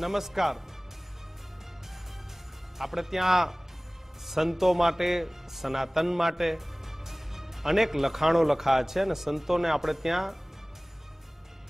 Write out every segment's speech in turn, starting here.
નમસ્કાર. આપણે ત્યાં સંતો માટે, સનાતન માટે અનેક લખાણો લખાયા છે અને સંતોને આપણે ત્યાં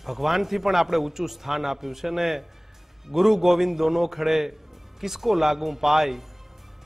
ભગવાનથી પણ આપણે ઊંચું સ્થાન આપ્યું છે ને ગુરુ ગોવિંદ દોનો ખડે કિસકો લાગુ પાય,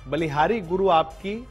બલિહારી ગુરુ આપકી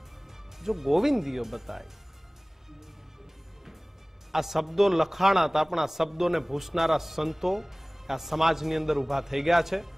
જો ગોવિંદીઓ બતાય. આ શબ્દો લખાણા હતા પણ આ શબ્દોને ભૂસનારા સંતો આ સમાજની અંદર ઊભા થઈ ગયા છે.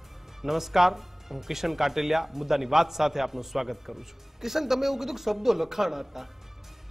નમસ્કાર હું કિશન કાટેલિયા મુદ્દાની વાત સાથે આપનું સ્વાગત કરું છું. કિશન તમે એવું કીધું કે શબ્દો લખાણ હતા.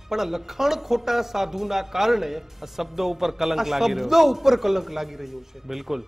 પણ લખાણ ખોટા સાધુના કારણે આ શબ્દો ઉપર કલંક લાગી શબ્દો રહ્યો ઉપર કલંક લાગી રહ્યો છે. છે. બિલકુલ.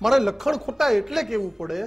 મારે લખાણ ખોટા એટલે કેવું પડે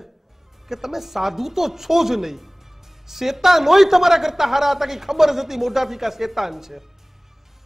કે તમે સાધુ તો છો જ નહીં. શેતાનોય તમારા કરતા હારા હતા કે ખબર જ હતી મોઢાથી કા શેતાન છે.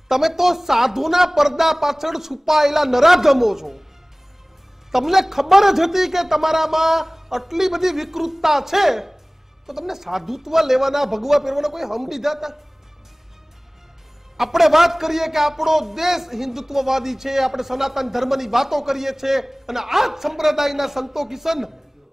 તમે તો સાધુના પડદા પાછળ છુપાયેલા નરાધમો છો. તમને ખબર જ હતી કે તમારામાં આટલી બધી વિકૃતતા છે તો તમને સાધુત્વ લેવાના ભગવા પહેરવાના કોઈ હમ લીધા હતા આપણે વાત કરીએ કે આપણો દેશ હિન્દુત્વવાદી છે આપણે સનાતન ધર્મની વાતો કરીએ છીએ અને આ જ સંપ્રદાયના સંતો કિશન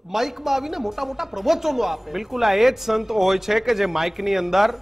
માઇકમાં આવીને મોટા મોટા પ્રવચનો આપે. બિલકુલ આ એ જ સંતો હોય છે કે જે માઇકની અંદર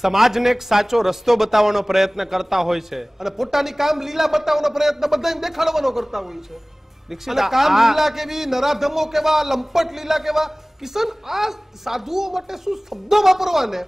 સમાજને એક સાચો રસ્તો બતાવવાનો પ્રયત્ન કરતા હોય છે. અને પોતાની કામ લીલા બતાવવાનો પ્રયત્ન બધાને દેખાડવાનો કરતા હોય છે. દીક્ષિત કામ લીલા કેવી નરાધમો કેવા લંપટ લીલા કેવા? કિશન આ સાધુઓ માટે શું શબ્દો વાપરવાને?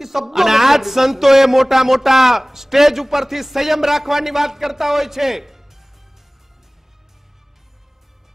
એ અને આ જ સંતોએ મોટા મોટા સ્ટેજ ઉપરથી સંયમ રાખવાની વાત કરતા હોય છે.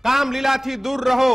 કામ લીલાથી દૂર રહો.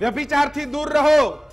વ્યભિચારથી દૂર રહો.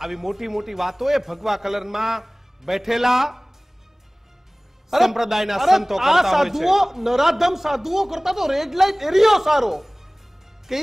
આવી મોટી મોટી વાતો એ ભગવા કલરમાં બેઠેલા સંપ્રદાયના સંતો આ કરતા હોય છે. સાધુઓ નરાધમ સાધુઓ કરતા તો રેડ લાઇટ એરિયો સારો કે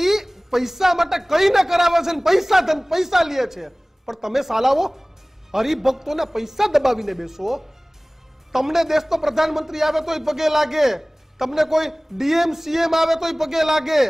પૈસા માટે કઈ ન કરાવે છે પૈસા ધન પૈસા લે છે. પણ તમે સાલાવો હરિભક્તોના પૈસા દબાવીને બેસો. તમને દેશનો પ્રધાનમંત્રી આવે તોય પગે લાગે. તમને કોઈ ડીએમ સીએમ આવે તોય પગે લાગે.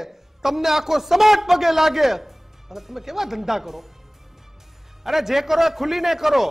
તમને આખો સમાજ પગે લાગે. અને તમે કેવા ધંધા કરો? અરે જે કરો એ ખુલીને કરો.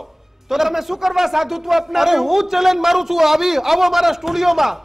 તો તમે શું કરવા સાધુત્વ અરે હું? ચેલેન્જ મારું છું આવી આવો મારા સ્ટુડિયોમાં.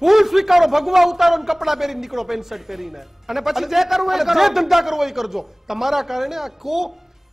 ફૂલ સ્વીકારો ભગવા ઉતારો ને કપડા પહેરીને નીકળો પેન્ટ શર્ટ પહેરીને. અને પછી જે કરવું એ કરો. જે ધંધા કરવો એ કરજો. તમારા કારણે આખો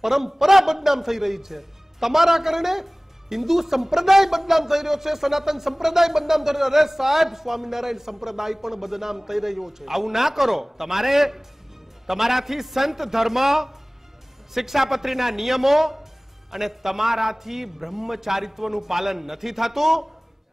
પરંપરા બદનામ થઈ રહી છે. તમારા કારણે હિન્દુ સંપ્રદાય બદનામ થઈ રહ્યો છે સનાતન સંપ્રદાય બદનામ થઈ રહ્યો અરે સાહેબ સ્વામિનારાયણ સંપ્રદાય પણ બદનામ થઈ રહ્યો છે. આવું ના કરો. તમારે તમારાથી સંત ધર્મ શિક્ષાપત્રીના નિયમો અને તમારાથી બ્રહ્મચારિત્વનું પાલન નથી થતું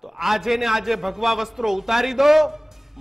તો આજે ને આજે ભગવા વસ્ત્રો ઉતારી દો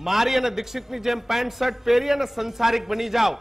મારી અને દીક્ષિતની જેમ પેન્ટ શર્ટ પહેરી અને સંસારિક બની જાઓ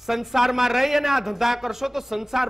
સંસારમાં રહી અને આ ધંધા કરશો તો સંસાર.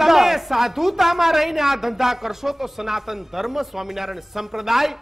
તમે સાધુતામાં રહીને આ ધંધા કરશો તો સનાતન ધર્મ સ્વામિનારાયણ સંપ્રદાય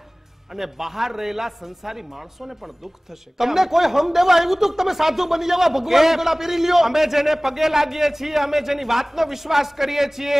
અને બહાર રહેલા સંસારી માણસોને પણ દુઃખ થશે. તમને કોઈ હમ દેવા આવ્યું હતું તમે સાધુ બની જવા ભગવાન ગળા પહેરી લ્યો? અમે જેને પગે લાગીએ છીએ અમે જેની વાતનો વિશ્વાસ કરીએ છીએ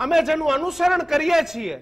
અમે જેનું અનુસરણ કરીએ છીએ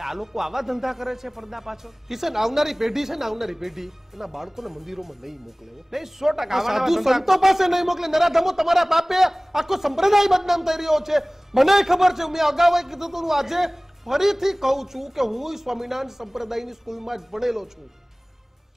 આ લોકો આવા ધંધા કરે છે પડદા પાછળ? કિશન આવનારી પેઢી છે ને આવનારી પેઢી એના બાળકોને મંદિરોમાં નહીં મોકલે. નહીં સો ટકા સાધુ સંતો પાસે નહીં મોકલે. નરાધમો તમારા બાપે આખો સંપ્રદાય બદનામ થઈ રહ્યો છે. મને ખબર છે મેં અગાઉ કીધું હતું આજે ફરીથી કહું છું કે હું સ્વામિનારાયણ સંપ્રદાયની સ્કૂલમાં જ ભણેલો છું.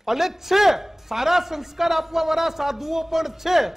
અને છે સારા સંસ્કાર આપવા વાળા સાધુઓ પણ છે.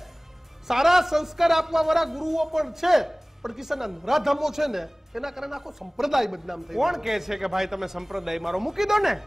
સારા સંસ્કાર આપવા વાળા ગુરુઓ પણ છે. પણ કિશન આ નરાધમો છે ને એના કારણે આખો સંપ્રદાય બદનામ થયો કોણ કહે છે કે ભાઈ તમે સંપ્રદાય મારો મૂકી દો ને?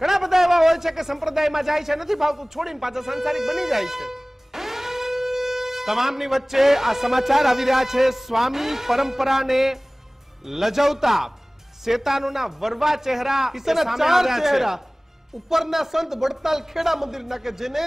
ઘણા બધા એવા હોય છે કે સંપ્રદાયમાં જાય છે નથી ભાવતું છોડીને પાછા સંસારિક બની જાય છે. તમામની વચ્ચે આ સમાચાર આવી રહ્યા છે. સ્વામી પરંપરાને લજવતા શેતાનોના વરવા ચહેરા ચાર ચહેરા. ઉપરના સંત વડતાલ ખેડા મંદિરના કે જેને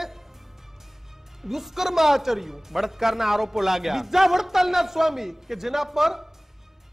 દુષ્કર્મ આચર્યું. બળાત્કારના આરોપો લાગ્યા. બીજા વડતાલના સ્વામી કે જેના પર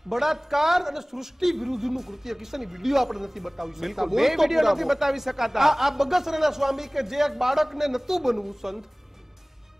બળાત્કાર અને સૃષ્ટિ વિરુદ્ધનું કૃત્ય. કિશન વીડિયો આપણે નથી બતાવી શકતા. બે વીડિયો નથી બતાવી શકાતા. આ આ બગસરાના સ્વામી કે જે એક બાળકને નતું બનવું સંત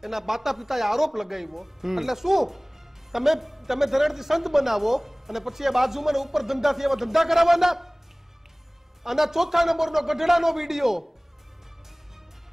એના માતા પિતાએ આરોપ લગાવ્યો. એટલે શું? તમે તમે ધરણથી સંત બનાવો અને પછી એ બાજુમાં ઉપર ઉપર ધંધાથી એવા ધંધા કરાવવાના. અને ચોથા નંબરનો ગઢડાનો વીડિયો.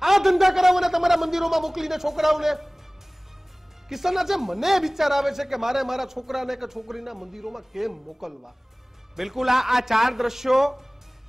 આ ધંધા કરાવવાના તમારા મંદિરોમાં મોકલીને છોકરાઓને. કિશનના જે મને વિચાર આવે છે કે મારે મારા છોકરાને કે છોકરીના મંદિરોમાં કેમ મોકલવા? બિલકુલ આ આ ચાર દ્રશ્યો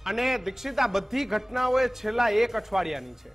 અને દીક્ષિત આ બધી ઘટનાઓ છેલ્લા એક અઠવાડિયાની છે.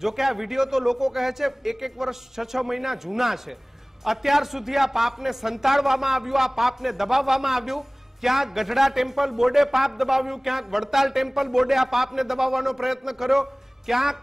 જો કે આ વીડિયો તો લોકો કહે છે એક એક વર્ષ છ છ મહિના જૂના છે. અત્યાર સુધી આ પાપને સંતાડવામાં આવ્યું, આ પાપને દબાવવામાં આવ્યું. ક્યાંક ગઢડા ટેમ્પલ બોર્ડે પાપ દબાવ્યું, ક્યાંક વડતાલ ટેમ્પલ બોર્ડે આ પાપને દબાવવાનો પ્રયત્ન કર્યો. ક્યાંક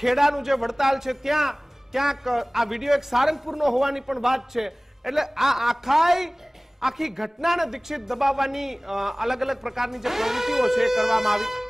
ખેડાનું જે વડતાલ છે ત્યાં, ક્યાંક આ વીડિયો એક સારંગપુરનો હોવાની પણ વાત છે. એટલે આ આખાય, આખી ઘટનાને દીક્ષિત દબાવવાની અલગ અલગ પ્રકારની જે પ્રવૃત્તિઓ છે કરવામાં આવી.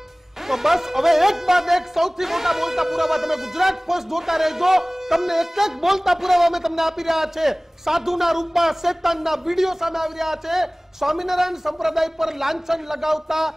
તો બસ, હવે એક બાદ એક સૌથી મોટા બોલતા પુરાવા તમે ગુજરાત ફર્સ્ટ જોતા રહેજો. તમને એક એક બોલતા પુરાવા અમે તમને આપી રહ્યા છે. સાધુના રૂપમાં શેતાનના વીડિયો સામે આવી રહ્યા છે. સ્વામિનારાયણ સંપ્રદાય પર લાંછન લગાવતા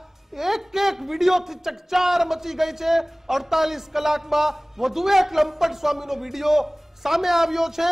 એક એક વિડીયોથી ચકચાર મચી ગઈ છે. અડતાલીસ કલાકમાં વધુ એક લંપટ સ્વામીનો વીડિયો સામે આવ્યો છે.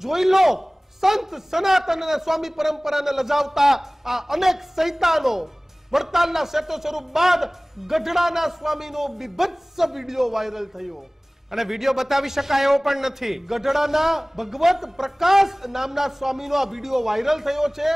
જોઈ લો, સંત સનાતન અને સ્વામી પરંપરાને લજાવતા આ અનેક સૈતાનો વડતાલના સેતો સ્વરૂપ બાદ ગઢડાના સ્વામીનો બીભત્સ વીડિયો વાયરલ થયો. અને વીડિયો બતાવી શકાય એવો પણ નથી. ગઢડાના ભગવત પ્રકાશ નામના સ્વામીનો આ વીડિયો વાયરલ થયો છે.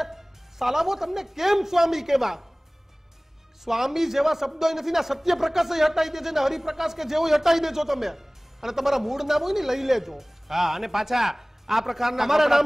સાલામો તમને કેમ સ્વામી કેવા સ્વામી જેવા શબ્દો નથી ને સત્યપ્રકાશ હટાઈ દે છે ને હરિપ્રકાશ કે જેવો હટાઈ દેજો તમે. અને તમારા મૂળ નામ હોય ને લઈ લેજો. હા અને પાછા આ પ્રકારના તમારા નામ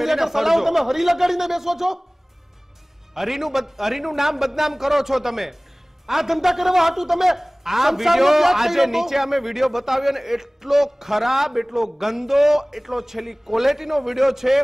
તમે હરી લગાડીને બેસો છો? હરિનું હરિનું નામ બદનામ કરો છો તમે. આ ધંધા કરવા હતું તમે આ વીડિયો આજે નીચે અમે વીડિયો બતાવ્યો ને એટલો ખરાબ એટલો ગંદો એટલો છેલ્લી ક્વોલિટીનો વીડિયો છે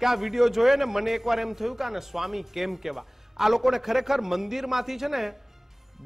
કે આ વીડિયો જોયો ને મને એકવાર એમ થયું કે આને સ્વામી કેમ કેવા. આ લોકોને ખરેખર મંદિરમાંથી છે ને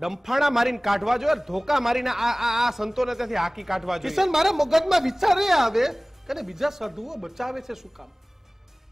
ડંફાણા મારીને કાઢવા જોઈએ ધોકા મારીને આ આ આ સંતોને ત્યાંથી હાકી કાઢવા જોઈએ. કિશન મારા મગજમાં વિચાર એ આવે કે બીજા સાધુઓ બચાવે છે શું કામ?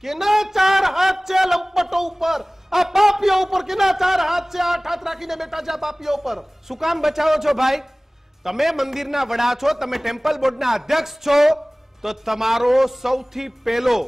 કેના ચાર હાથ છે લંપટો ઉપર? આ પાપીઓ ઉપર કેના ચાર હાથ છે? આઠ હાથ રાખીને બેઠા છે આ પાપીઓ ઉપર. શું કામ બચાવો છો ભાઈ? તમે મંદિરના વડા છો, તમે ટેમ્પલ બોર્ડના અધ્યક્ષ છો, તો તમારો સૌથી પહેલો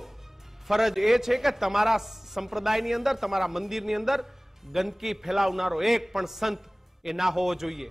ફરજ એ છે કે તમારા સંપ્રદાયની અંદર, તમારા મંદિરની અંદર ગંદકી ફેલાવનારો એક પણ સંત એ ના હોવો જોઈએ.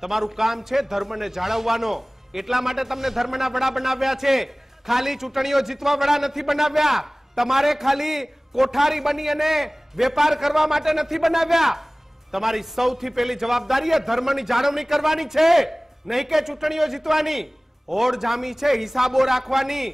તમારું કામ છે ધર્મને જાળવવાનો. એટલા માટે તમને ધર્મના વડા બનાવ્યા છે. ખાલી ચૂંટણીઓ જીતવા વડા નથી બનાવ્યા. તમારે ખાલી કોઠારી બની અને વેપાર કરવા માટે નથી બનાવ્યા. તમારી સૌથી પહેલી જવાબદારી એ ધર્મની જાળવણી કરવાની છે. નહીં કે ચૂંટણીઓ જીતવાની. હોડ જામી છે, હિસાબો રાખવાની.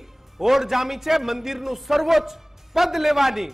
ઓળ જામી છે, મંદિરનું સર્વોચ્ચ પદ લેવાની.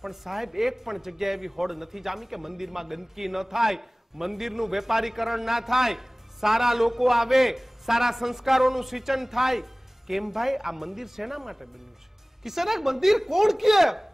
પણ સાહેબ, એક પણ જગ્યાએ એવી હોડ નથી જામી કે મંદિરમાં ગંદકી ન થાય, મંદિરનું વેપારીકરણ ના થાય, સારા લોકો આવે, સારા સંસ્કારોનું સિંચન થાય. કેમ ભાઈ? આ મંદિર શેના માટે બન્યું છે? કિશન મંદિર કોણ કે?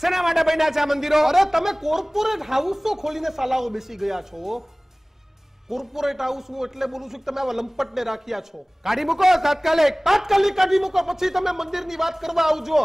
શેના માટે બન્યા છે આ મંદિરો? અરે તમે કોર્પોરેટ હાઉસો ખોલીને સાલાઓ બેસી ગયા છો. કોર્પોરેટ હાઉસ હું એટલે બોલું છું કે તમે આવા લંપટને રાખ્યા છો. કાઢી મૂકો તાત્કાલિક. તાત્કાલિક કાઢી મૂકો પછી તમે મંદિરની વાત કરવા આવજો.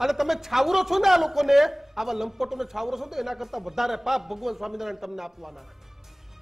અને તમે છાવરો છો ને આ લોકોને આવા લંપટોને છાવરો છો તો એના કરતા વધારે પાપ ભગવાન સ્વામિનારાયણ તમને આપવાના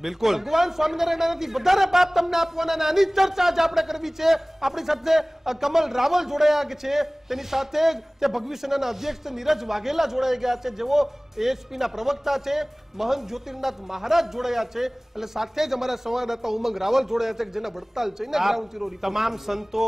બિલકુલ. ભગવાન સ્વામિનારાયણથી વધારે પાપ તમને આપવાના આની ચર્ચા આજે આપણે કરવી છે. આપણી સાથે કમલ રાવલ જોડાયા છે. તેની સાથે જ તે ભગવી સેનાના અધ્યક્ષ નીરજ વાઘેલા જોડાઈ ગયા છે જેઓ ASP ના પ્રવક્તા છે. મહંત જ્યોતિર્નાથ મહારાજ જોડાયા છે. એટલે સાથે જ અમારા સંવાદદાતા ઉમંગ રાવલ જોડાયા છે જેના વડતાલ છે ગ્રાઉન્ડ ઝીરો તમામ સંતો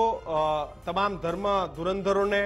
તમામ ધર્મ ધુરંધરોને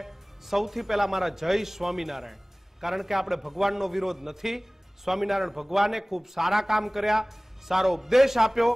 સૌથી પહેલા મારા જય સ્વામિનારાયણ. કારણ કે આપણે ભગવાનનો વિરોધ નથી. સ્વામિનારાયણ ભગવાને ખૂબ સારા કામ કર્યા. સારો ઉપદેશ આપ્યો.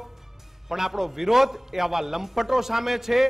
પણ આપણો વિરોધ એ આવા લંપટો સામે છે,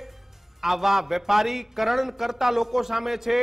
આવા વેપારીકરણ કરતા લોકો સામે છે,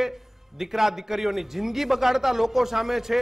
દીકરા દીકરીઓની જિંદગી બગાડતા લોકો સામે છે.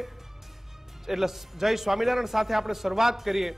એટલે જય સ્વામિનારાયણ સાથે આપણે શરૂઆત કરીએ.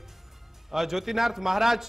જ્યોતિનાથ મહારાજ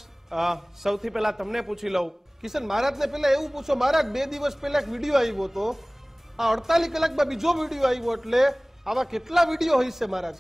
સૌથી પહેલા તમને પૂછી લઉં. કિશન, મહારાજને પહેલા એવું પૂછો મહારાજ બે દિવસ પહેલા એક વીડિયો આવ્યો હતો. આ અડતાલીસ કલાકમાં બીજો વીડિયો આવ્યો, એટલે આવા કેટલા વીડિયો હશે મહારાજ?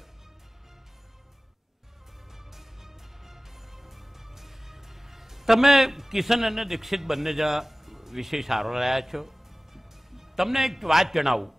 તમે કિશન અને દીક્ષિત બંને જણા વિશે સારો રહ્યા છો? તમને એક વાત જણાવું.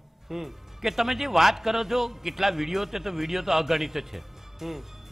કે તમે જે વાત કરો છો કેટલા વીડિયો તે તો વીડિયો તો અગણિત છે.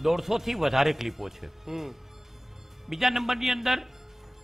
દોઢસો થી વધારે ક્લિપો છે. બીજા નંબરની અંદર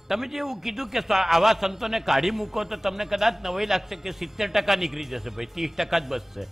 તમે જે એવું કીધું કે આવા સંતોને કાઢી મૂકો તો તમને કદાચ નવાઈ લાગશે કે સિત્તેર ટકા નીકળી જશે ભાઈ ત્રીસ ટકા જ બચશે.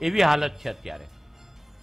એવી હાલત છે અત્યારે.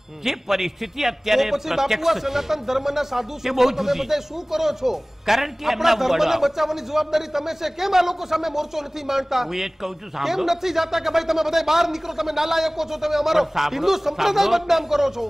જે પરિસ્થિતિ અત્યારે પ્રત્યક્ષ સનાતન ધર્મના સાધુ તમે બધા શું કરો છો? કારણ કે એમના ધર્મને બચાવવાની જવાબદારી તમે છે. કેમ આ લોકો સામે મોરચો નથી માંડતા હું એ જ કહું છું કેમ નથી જાતા કે ભાઈ તમે બધા બહાર નીકળો તમે નાલાયકો છો તમે અમારો હિન્દુ સંપ્રદાય બદનામ કરો છો?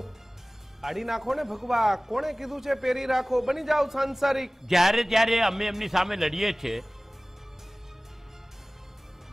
કાઢી નાખો ને ભગવા. કોણે કીધું છે? પેરી રાખો. બની જાઓ સાંસારિક. જ્યારે જ્યારે અમે એમની સામે લડીએ છીએ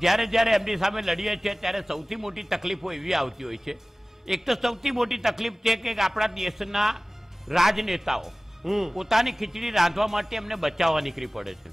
જ્યારે જ્યારે એમની સામે લડીએ છીએ ત્યારે સૌથી મોટી તકલીફો એવી આવતી હોય છે એક તો સૌથી મોટી તકલીફ છે કે આપણા દેશના રાજનેતાઓ પોતાની ખીચડી રાંધવા માટે એમને બચાવવા નીકળી પડે છે.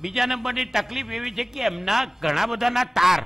બીજા નંબરની તકલીફ એવી છે કે એમના ઘણા બધાના તાર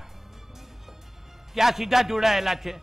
ત્યાં સીધા જોડાયેલા છે.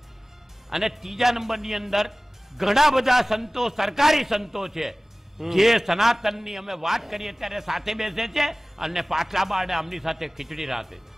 અને ત્રીજા નંબરની અંદર ઘણા બધા સંતો સરકારી સંતો છે. જે સનાતનની અમે વાત કરીએ ત્યારે સાથે બેસે છે અને પાટલા બાળે આમની સાથે ખીચડી રાંધે છે.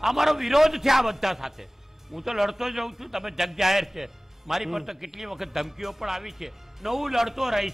અમારો વિરોધ છે આ બધા સાથે. હું તો લડતો જ રહું છું તમે જગ જાહેર છે. મારી પર તો કેટલી વખત ધમકીઓ પણ આવી છે. ને હું લડતો રહીશ.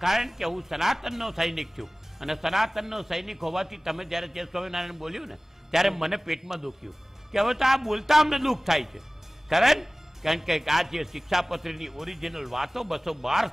કારણ કે હું સનાતનનો સૈનિક છું. અને સનાતનનો સૈનિક હોવાથી તમે જ્યારે જે સ્વામિનારાયણ બોલ્યું ને ત્યારે મને પેટમાં દુખ્યું. કે હવે તો આ બોલતા અમને દુઃખ થાય છે. કારણ કારણ કે આ જે શિક્ષાપત્રીની ઓરિજિનલ વાતો બસો બાર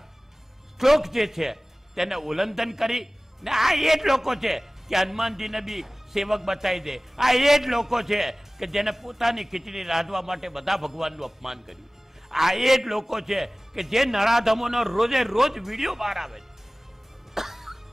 શ્લોક જે છે તેને ઉલ્લંઘન કરી ને આ એ જ લોકો છે કે હનુમાનજીને બી સેવક બતાવી દે. આ એ જ લોકો છે કે જેને પોતાની ખીચડી રાંધવા માટે બધા ભગવાનનું અપમાન કર્યું. આ એ જ લોકો છે કે જે નરાધમોનો રોજે રોજ વીડિયો બહાર આવે છે.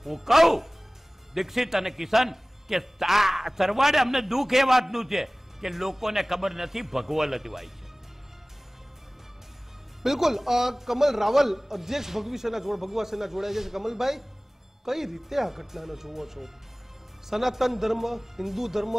હું કહું, દીક્ષિત અને કિશન, કે સરવાળે અમને દુઃખ એ વાતનું છે કે લોકોને ખબર નથી ભગવલ અજવાય છે. બિલકુલ કમલ રાવલ, અધ્યક્ષ ભગવી સેના જોડ ભગવા સેના જોડાય છે. કમલભાઈ, કઈ રીતે આ ઘટનાને જોવો છો? સનાતન ધર્મ, હિન્દુ ધર્મ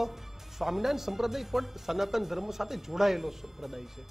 સ્વામિનારાયણ સંપ્રદાય પણ સનાતન ધર્મ સાથે જોડાયેલો સંપ્રદાય છે.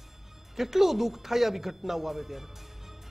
કેટલું દુઃખ થાય આવી ઘટનાઓ આવે ત્યારે?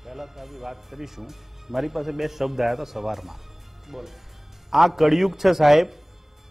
પહેલા તો આવી વાત કરીશું. મારી પાસે બે શબ્દ આવ્યા હતા સવારમાં. બોલો. આ કળિયુગ છે સાહેબ.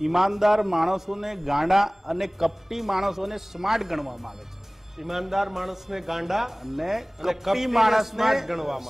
ઈમાનદાર માણસોને ગાંડા અને કપટી માણસોને સ્માર્ટ ગણવામાં આવે છે. ઈમાનદાર માણસને ગાંડા અને કપટી માણસને.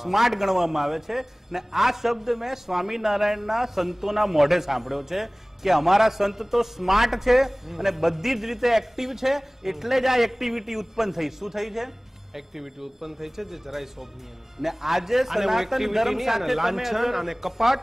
સ્માર્ટ ગણવામાં આવે છે. ને આ શબ્દ મેં સ્વામિનારાયણના સંતોના મોઢે સાંભળ્યો છે. કે અમારા સંત તો સ્માર્ટ છે અને બધી જ રીતે એક્ટિવ છે એટલે જ આ એક્ટિવિટી ઉત્પન્ન થઈ. શું થઈ છે? એક્ટિવિટી ઉત્પન્ન થઈ છે જે જરાય શોભનીય ને આજે સનાતન ધર્મ સાથે લાંછન અને કપાટ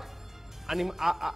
આની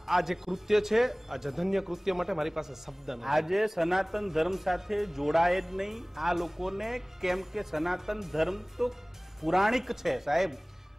આ- જે કૃત્ય છે આ જધન્ય કૃત્ય માટે મારી પાસે શબ્દ નથી. આજે સનાતન ધર્મ સાથે જોડાય જ નહીં. આ લોકોને કેમ કે સનાતન ધર્મ તો પુરાણિક છે સાહેબ.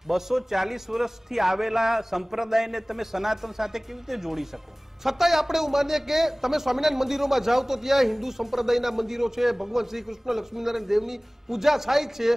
બસો ચાલીસ વર્ષથી આવેલા સંપ્રદાયને તમે સનાતન સાથે કેવી રીતે જોડી શકો? છતાંય આપણે એવું માનીએ કે તમે સ્વામિનારાયણ મંદિરોમાં જાઓ તો ત્યાં હિન્દુ સંપ્રદાયના મંદિરો છે ભગવાન શ્રી કૃષ્ણ લક્ષ્મીનારાયણ દેવની પૂજા થાય છે.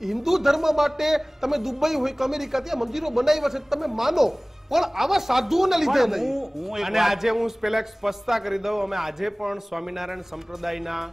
હિન્દુ ધર્મ માટે તમે દુબઈ હોય કે અમેરિકા ત્યાં મંદિરો બનાવ્યા છે તમે માનો. પણ આવા સાધુઓને લીધે નહીં. અને આજે હું પેલા સ્પષ્ટતા કરી દઉં. અમે આજે પણ સ્વામિનારાયણ સંપ્રદાયના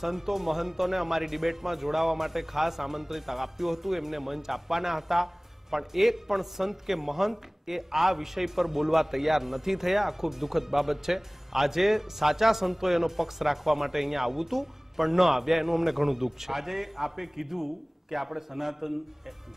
સંતો મહંતોને અમારી ડિબેટમાં જોડાવા માટે ખાસ આમંત્રિત આપ્યું હતું. એમને મંચ આપવાના હતા. પણ એક પણ સંત કે મહંત એ આ વિષય પર બોલવા તૈયાર નથી થયા. આ ખૂબ દુઃખદ બાબત છે. આજે સાચા સંતોએ એનો પક્ષ રાખવા માટે અહીંયા આવવું હતું પણ ન આવ્યા. એનું અમને ઘણું દુઃખ છે. આજે આપે કીધું કે આપણે સનાતન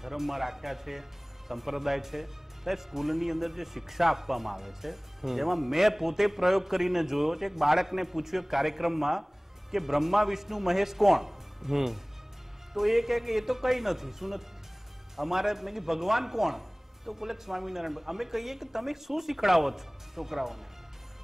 ધર્મમાં રાખ્યા છે સંપ્રદાય છે. ત્યારે સ્કૂલની અંદર જે શિક્ષા આપવામાં આવે છે જેમાં મેં પોતે પ્રયોગ કરીને જોયો છે. એક બાળકને પૂછ્યું એક કાર્યક્રમમાં કે બ્રહ્મા વિષ્ણુ મહેશ કોણ? તો એ કે એ તો કઈ નથી. શું નથી? અમારે મેં કીધું ભગવાન કોણ? તો બોલે સ્વામિનારાયણ અમે કહીએ કે તમે શું શીખડાવો છો છોકરાઓને?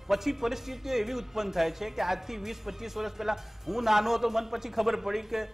પછી પરિસ્થિતિઓ એવી ઉત્પન્ન થાય છે કે આજથી વીસ પચીસ વર્ષ પહેલા હું નાનો હતો મને પછી ખબર પડી કે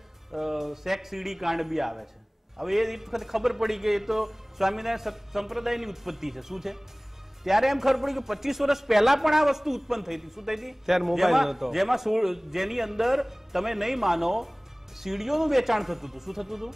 સેક્સ સીડી કાંડ બી આવે છે. હવે એ વખતે ખબર પડી કે એ તો સ્વામિનારાયણ સંપ્રદાયની ઉત્પત્તિ છે. શું છે? ત્યારે એમ ખબર પડી કે પચીસ વર્ષ પહેલા પણ આ વસ્તુ ઉત્પન્ન થઈ હતી. શું થઈ હતી? જેમાં- જેની અંદર તમે નહીં માનો સીડીઓનું વેચાણ થતું હતું. શું થતું હતું?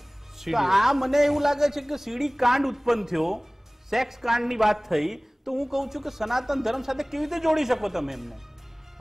આ મને એવું લાગે છે કે સીડી કાંડ ઉત્પન્ન થયો, સેક્સ કાંડની વાત થઈ, તો હું કહું છું કે સનાતન ધર્મ સાથે કેવી રીતે જોડી શકો તમે એમને?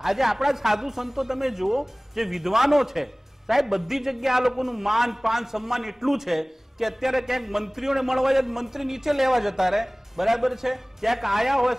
આજે આપણા સાધુ સંતો તમે જુઓ, જે વિદ્વાનો છે, સાહેબ, બધી જગ્યાએ આ લોકોનું માન, પાન, સન્માન એટલું છે કે અત્યારે ક્યાંક મંત્રીઓને મળવા જાય મંત્રી નીચે લેવા જતા રહે. બરાબર છે? ક્યાંક આયા હોય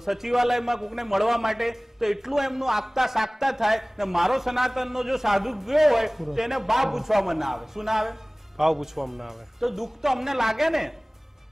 સચિવાલયમાં કોકને મળવા માટે, તો એટલું એમનું આપતા સાગતા થાય ને મારો સનાતનનો જો સાધુ ગયો હોય, તો એને બા પૂછવામાં ના આવે. શું ના આવે? ભાવ પૂછવામાં ના આવે. તો દુઃખ તો અમને લાગે ને.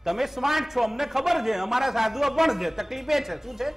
તમે સ્માર્ટ છો, અમને ખબર છે, અમારા સાધુ પણ છે, તકલીફ છે, શું છે?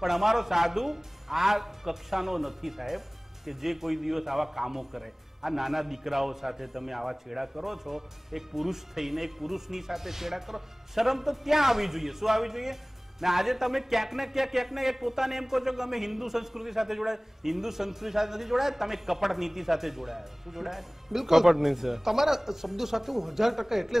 પણ અમારો સાધુ આ કક્ષાનો નથી સાહેબ, કે જે કોઈ દિવસ આવા કામો કરે. આ નાના દીકરાઓ સાથે તમે આવા છેડા કરો છો, એક પુરુષ થઈને એક પુરુષની સાથે છેડા કરો. શરમ તો ત્યાં આવી જોઈએ? શું આવી જોઈએ? ને આજે તમે ક્યાંક ને ક્યાંક ક્યાંક ને ક્યાંક પોતાને એમ કહો છો કે અમે હિન્દુ સંસ્કૃતિ સાથે જોડાયા. હિન્દુ સંસ્કૃતિ સાથે નથી જોડાયા તમે કપટ નીતિ સાથે જોડાયા શું જોડાયા બિલકુલ. કપટ નીતિ તમારા શબ્દો સાથે હું હજાર ટકા એટલે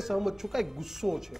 સહમત છું કે ગુસ્સો છે.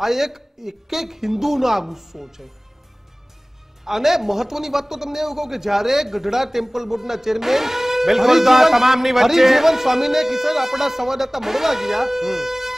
આ એક એક એક હિન્દુનો આ ગુસ્સો છે. અને મહત્વની વાત તો તમને એવું કહું કે જ્યારે ગઢડા ટેમ્પલ બોર્ડના ચેરમેન બિલકુલ, તમામની વચ્ચે- હરિજીવન સ્વામીને કિશન આપણા સંવાદદાતા મળવા ગયા.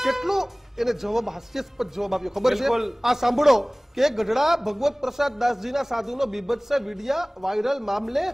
કેટલો એને જવાબ હાસ્યાસ્પદ જવાબ આપ્યો. ખબર છે? આ સાંભળો કે ગઢડા ભગવત પ્રસાદ દાસજીના સાધુનો બીભત્સ વિડિયા વાયરલ મામલે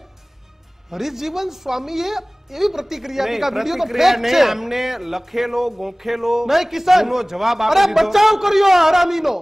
હરિજીવન સ્વામીએ એવી પ્રતિક્રિયા આપી કે વિડિયો તો ફેક છે. અમને લખેલો ગોખેલો નહીં કિશન. જવાબ આપી દીધો. બચાવ કર્યો આ હરામીનો.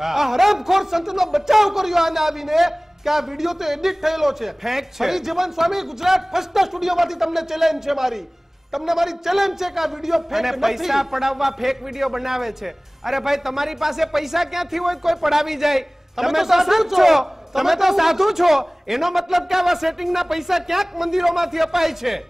આ હરામખોર સંતનો બચાવ કર્યો આને આવીને કે આ વીડિયો તો એડિટ થયેલો છે. ફેક છે. હરિજીવન સ્વામી ગુજરાત ફર્સ્ટ સ્ટુડિયોમાંથી તમને ચેલેન્જ છે મારી. તમને મારી ચેલેન્જ છે કે આ વીડિયો ફેક નથી. પૈસા પડાવવા ફેક વીડિયો બનાવે છે. અરે ભાઈ તમારી પાસે પૈસા ક્યાંથી હોય કોઈ પડાવી જાય? તમે તો સાધુ છો. તમે તો સાધુ છો. એનો મતલબ કે આવા સેટિંગના પૈસા ક્યાંક મંદિરોમાંથી અપાય છે?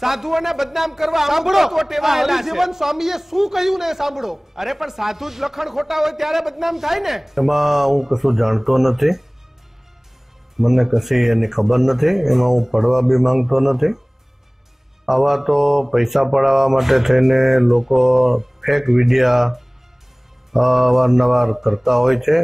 સાધુઓને બદનામ કરવા સાંભળો. છે. સ્વામીએ શું કહ્યું ને સાંભળો. અરે પણ સાધુ જ લખણ ખોટા હોય ત્યારે બદનામ થાય ને. એમાં હું કશું જાણતો નથી. મને કશી એની ખબર નથી. એમાં હું પડવા બી માંગતો નથી. આવા તો પૈસા પડાવવા માટે થઈને લોકો ફેક વિડિયા અવારનવાર કરતા હોય છે.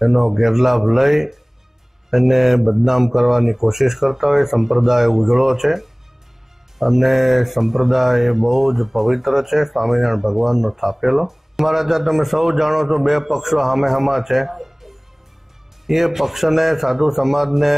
એનો ગેરલાભ લઈ એને બદનામ કરવાની કોશિશ કરતા હોય. સંપ્રદાય ઉજળો છે અને સંપ્રદાય બહુ જ પવિત્ર છે. સ્વામિનારાયણ ભગવાનનો સ્થાપેલો અમારા ત્યાં તમે સૌ જાણો છો બે પક્ષો સામે હામા છે. એ પક્ષને સાધુ સમાજને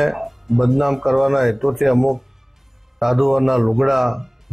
બદનામ કરવાના હેતુથી અમુક સાધુઓના લુગડા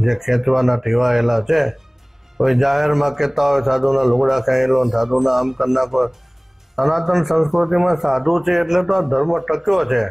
જે ખેંચવાના ટેવાયેલા છે કોઈ જાહેરમાં કહેતા હોય સાધુના લુગડા ખેંચેલો સાધુના આમ કરના પર સનાતન સંસ્કૃતિમાં સાધુ છે એટલે તો આ ધર્મ ટક્યો છે.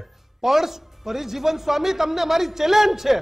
પણ પરિજીવન સ્વામી તમને મારી ચેલેન્જ છે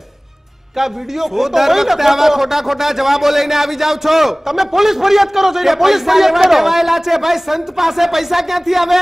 કે વિડિયો વીડિયો ખોટો હોય ને આવા ખોટા ખોટા જવાબો લઈને આવી જાવ છો? તમે પોલીસ ફરિયાદ કરો છો કે પોલીસ ફરિયાદ કરો. છે ભાઈ સંત પાસે પૈસા ક્યાંથી આવે?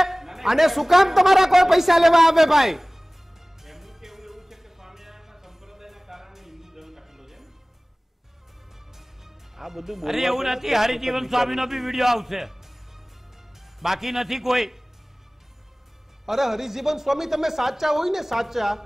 અને શું કામ તમારા કોઈ પૈસા લેવા આવે ભાઈ? આ બધું અરે એવું નથી હરિજીવન સ્વામીનો બી વીડિયો આવશે. બાકી નથી કોઈ. અરે હરિજીવન સ્વામી તમે સાચા હોય ને સાચા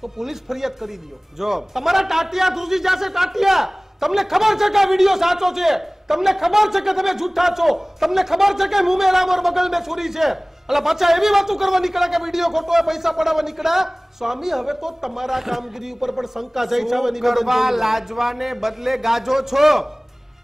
તો પોલીસ ફરિયાદ કરી દો. જો. તમારા ટાટિયા ધ્રુજી જશે ટાટિયા. તમને ખબર છે કે આ વીડિયો સાચો છે? તમને ખબર છે કે તમે જૂઠા છો? તમને ખબર છે કે મુમેરા મેં રામ ઓર બગલ મેં છોરી છે? એટલે પાછા એવી વાતો કરવા નીકળ્યા કે વીડિયો ખોટો હોય પૈસા પડાવવા નીકળ્યા? સ્વામી હવે તો તમારા કામગીરી ઉપર પણ શંકા જાય છે કરવા લાજવાને બદલે ગાજો છો?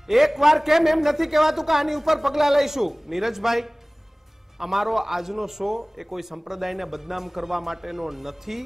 એકવાર કેમ એમ નથી કહેવાતું કે આની ઉપર પગલા લઈશું? નીરજભાઈ અમારો આજનો શો એ કોઈ સંપ્રદાયને બદનામ કરવા માટેનો નથી.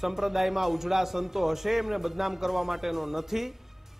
સંપ્રદાયમાં ઉજળા સંતો હશે એમને બદનામ કરવા માટેનો નથી.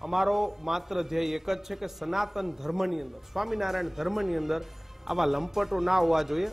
અમારો માત્ર ધ્યેય એક જ છે કે સનાતન ધર્મની અંદર સ્વામિનારાયણ ધર્મની અંદર આવા લંપટો ના હોવા જોઈએ.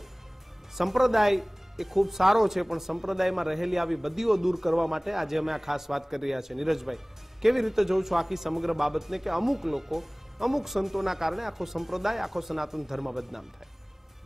સંપ્રદાય એ ખૂબ સારો છે, પણ સંપ્રદાયમાં રહેલી આવી બધીઓ દૂર કરવા માટે આજે અમે આ ખાસ વાત કરી રહ્યા છીએ. નીરજભાઈ, કેવી રીતે જોઉં છું આખી સમગ્ર બાબતને કે અમુક લોકો, અમુક સંતોના કારણે આખો સંપ્રદાય, આખો સનાતન ધર્મ બદનામ થાય?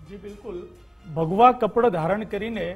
જી, બિલકુલ. ભગવા કપડ ધારણ કરીને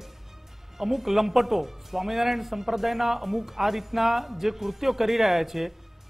અમુક લંપટો, સ્વામિનારાયણ સંપ્રદાયના અમુક આ રીતના જે કૃત્યો કરી રહ્યા છે,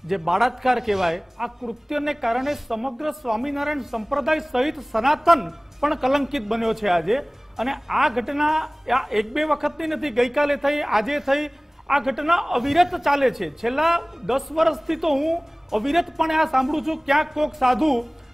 જે બાળાત્કાર કહેવાય, આ કૃત્યને કારણે સમગ્ર સ્વામિનારાયણ સંપ્રદાય સહિત સનાતન પણ કલંકિત બન્યો છે આજે. અને આ ઘટના આ એક બે વખતની નથી, ગઈકાલે થઈ, આજે થઈ, આ ઘટના અવિરત ચાલે છે. છેલ્લા દસ વર્ષથી તો હું અવિરતપણે આ સાંભળું છું, ક્યાંક કોક સાધુ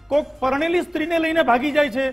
કોક પરણેલી સ્ત્રીને લઈને ભાગી જાય છે,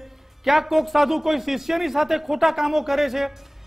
ક્યાંક કોક સાધુ કોઈ શિષ્યની સાથે ખોટા કામો કરે છે,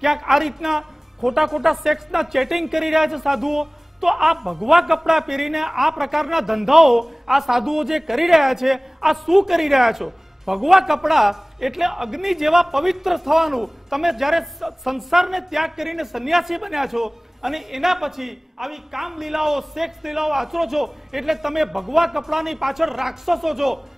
ક્યાંક આ રીતના ખોટા ખોટા સેક્સના ચેટિંગ કરી રહ્યા છે સાધુઓ. તો આ ભગવા કપડાં પહેરીને આ પ્રકારના ધંધાઓ આ સાધુઓ જે કરી રહ્યા છે, આ શું કરી રહ્યા છો? ભગવા કપડાં એટલે અગ્નિ જેવા પવિત્ર થવાનું. તમે જ્યારે સંસારને ત્યાગ કરીને સંન્યાસી બન્યા છો અને એના પછી આવી કામ લીલાઓ, સેક્સ લીલાઓ આચરો છો, એટલે તમે ભગવા કપડાની પાછળ રાક્ષસો છો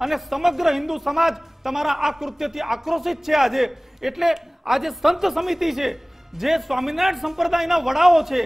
અને સમગ્ર હિન્દુ સમાજ તમારા આ કૃત્યથી આક્રોશિત છે આજે. એટલે આજે સંત સમિતિ છે, જે સ્વામિનારાયણ સંપ્રદાયના વડાઓ છે,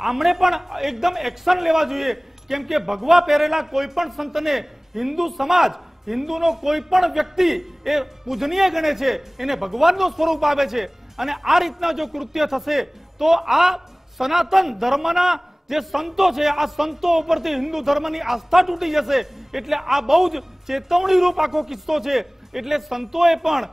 આમણે પણ એકદમ એક્શન લેવા જોઈએ. કેમ કે ભગવા પહેરેલા કોઈ પણ સંતને હિન્દુ સમાજ હિન્દુનો કોઈ પણ વ્યક્તિ એ પૂજનીય ગણે છે, એને ભગવાનનું સ્વરૂપ આવે છે. અને આ રીતના જો કૃત્ય થશે, તો આ સનાતન ધર્મના જે સંતો છે, આ સંતો ઉપરથી હિન્દુ ધર્મની આસ્થા તૂટી જશે. એટલે આ બહુ જ ચેતવણી રૂપ આખો કિસ્સો છે. એટલે સંતોએ પણ,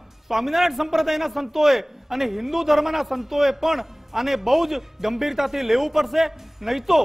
સ્વામિનારાયણ સંપ્રદાયના સંતોએ અને હિન્દુ ધર્મના સંતોએ પણ આને બહુ જ ગંભીરતાથી લેવું પડશે. નહીં તો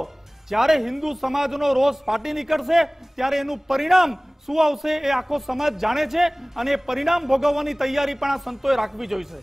જ્યારે હિન્દુ સમાજનો રોષ ફાટી નીકળશે, ત્યારે એનું પરિણામ શું આવશે એ આખો સમાજ જાણે છે અને પરિણામ ભોગવવાની તૈયારી પણ આ સંતોએ રાખવી જોઈશે.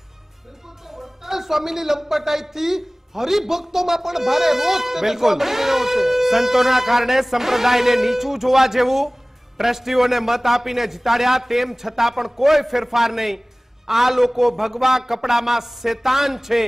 સ્વામીની લંપટાઈથી હરિભક્તોમાં પણ ભારે રોષ બિલકુલ. જોવા મળી રહ્યો છે. સંતોના કારણે સંપ્રદાયને નીચું જોવા જેવું ટ્રસ્ટીઓને મત આપીને જીતાડ્યા તેમ છતાં પણ કોઈ ફેરફાર નહીં. આ લોકો ભગવા કપડામાં શેતાન છે.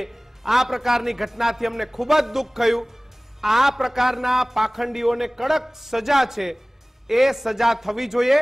આ પ્રકારની ઘટનાથી અમને ખૂબ જ દુઃખ થયું. આ પ્રકારના પાખંડીઓને કડક સજા છે. એ સજા થવી જોઈએ.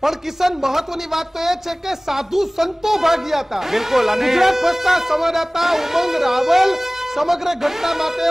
પણ કિશન મહત્વની વાત તો એ છે કે સાધુ સંતો ભાગ્યા હતા. બિલકુલ, અને- ગુજરાત ફર્સ્ટના સંવાદદાતા ઉમંગ રાવલ સમગ્ર ઘટના માટે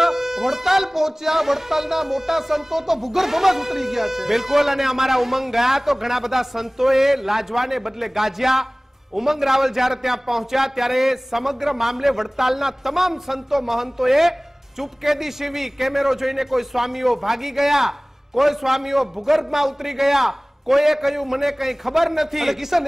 વડતાલ પહોંચ્યા. વડતાલના મોટા સંતો તો ભૂગર્ભમાં જ ઉતરી ગયા છે. બિલકુલ અને અમારા ઉમંગ ગયા તો ઘણા બધા સંતોએ લાજવાને બદલે ગાજ્યા. ઉમંગ રાવલ જ્યારે ત્યાં પહોંચ્યા ત્યારે સમગ્ર મામલે વડતાલના તમામ સંતો મહંતોએ ચૂપકેદી સીવી. કેમેરો જોઈને કોઈ સ્વામીઓ ભાગી ગયા. કોઈ સ્વામીઓ ભૂગર્ભમાં ઉતરી ગયા કોઈએ કહ્યું મને કઈ ખબર નથી. કિશન,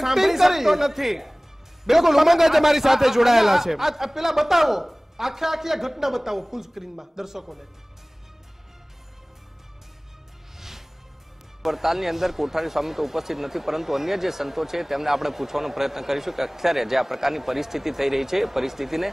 સાંભળી શકતો નથી. બિલકુલ ઉમંગ જ અમારી સાથે જોડાયેલા છે. પેલા બતાવો. આખે આખી ઘટના બતાવો ફૂલ સ્ક્રીનમાં દર્શકોને. વડતાલની અંદર કોઠારી સ્વામી તો ઉપસ્થિત નથી પરંતુ અન્ય જે સંતો છે તેમને આપણે પૂછવાનો પ્રયત્ન કરીશું કે અત્યારે જે આ પ્રકારની પરિસ્થિતિ થઈ રહી છે એ પરિસ્થિતિને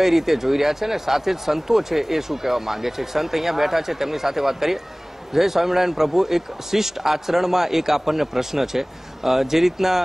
કઈ રીતે જોઈ રહ્યા છે અને સાથે જ સંતો છે એ શું કહેવા માંગે છે? સંત અહીંયા બેઠા છે, તેમની સાથે વાત કરીએ. જય સ્વામિનારાયણ પ્રભુ, એક શિષ્ટ આચરણમાં એક આપણને પ્રશ્ન છે. જે રીતના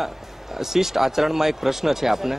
શિષ્ટ આચરણમાં એક પ્રશ્ન છે આપને?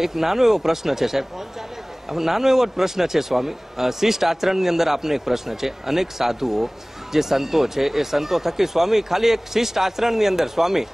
એક નાનો એવો પ્રશ્ન છે સાહેબ. નાનો એવો પ્રશ્ન છે સ્વામી. શિષ્ટ આચરણની અંદર આપને એક પ્રશ્ન છે. અનેક સાધુઓ જે સંતો છે, એ સંતો થકી સ્વામી, ખાલી એક શિષ્ટ આચરણની અંદર સ્વામી.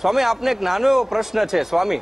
સ્વામી, આપને એક નાનો એવો પ્રશ્ન છે સ્વામી.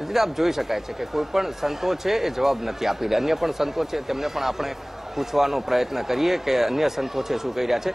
એટલે આપ જોઈ શકાય છે કે કોઈ પણ સંતો છે એ જવાબ નથી આપી રહ્યા. અન્ય પણ સંતો છે, તેમને પણ આપણે પૂછવાનો પ્રયત્ન કરીએ કે અન્ય સંતો છે શું કહી રહ્યા છે?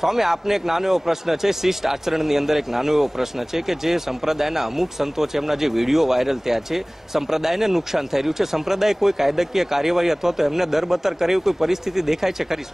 સ્વામી, આપને એક નાનો એવો પ્રશ્ન છે. શિષ્ટ આચરણની અંદર એક નાનો એવો પ્રશ્ન છે કે જે સંપ્રદાયના અમુક સંતો છે, એમના જે વીડિયો વાયરલ થયા છે, સંપ્રદાયને નુકસાન થઈ રહ્યું છે. સંપ્રદાય કોઈ કાયદાકીય કાર્યવાહી અથવા તો એમને દરબતર કરે કોઈ પરિસ્થિતિ દેખાય છે ખરી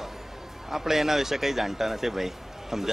આપણે એના વિશે કંઈ જાણતા નથી ભાઈ.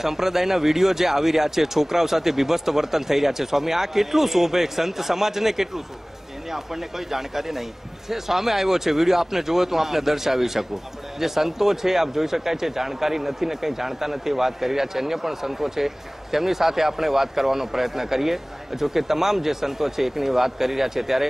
સંપ્રદાયના વીડિયો જે આવી રહ્યા છે છોકરાઓ સાથે બીભત્સ વર્તન થઈ રહ્યા છે સ્વામી આ કેટલું શોભે સંત સમાજને કેટલું શોભે? એની આપણને કોઈ જાણકારી નહીં. છે સામે આવ્યો છે વીડિયો આપને જોવો તો આપને દર્શાવી શકું. જે સંતો છે આપ જોઈ શકાય છે જાણકારી નથી ને કંઈ જાણતા નથી વાત કરી રહ્યા છે અન્ય પણ સંતો છે તેમની સાથે આપણે વાત કરવાનો પ્રયત્ન કરીએ. જો કે તમામ જે સંતો છે એકની વાત કરી રહ્યા છે ત્યારે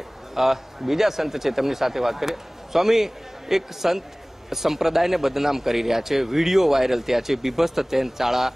બીજા સંત છે તેમની સાથે વાત કરીએ. સ્વામી એક સંત સંપ્રદાયને બદનામ કરી રહ્યા છે. વીડિયો વાયરલ થયા છે. બીભસ્ત તેન ચાળા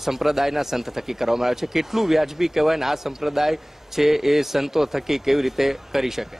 સંપ્રદાયના સંત થકી કરવામાં આવ્યો છે. કેટલું વ્યાજબી કહેવાય ને આ સંપ્રદાય છે એ સંતો થકી કેવી રીતે કરી શકે?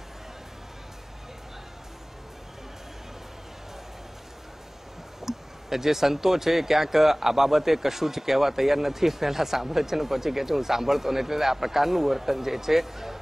જે સંતો છે ક્યાંક આ બાબતે કશું જ કહેવા તૈયાર નથી. પહેલા સાંભળે છે ને, પછી કહે છે, હું સાંભળતો નથી. એટલે આ પ્રકારનું વર્તન જે છે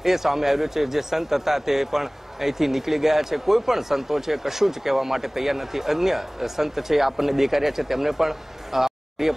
એ સામે આવ્યું છે. જે સંત હતા તે પણ અહીંથી નીકળી ગયા છે. કોઈ પણ સંતો છે કશું જ કહેવા માટે તૈયાર નથી. અન્ય સંત છે આપણને દેખાઈ રહ્યા છે તેમને પણ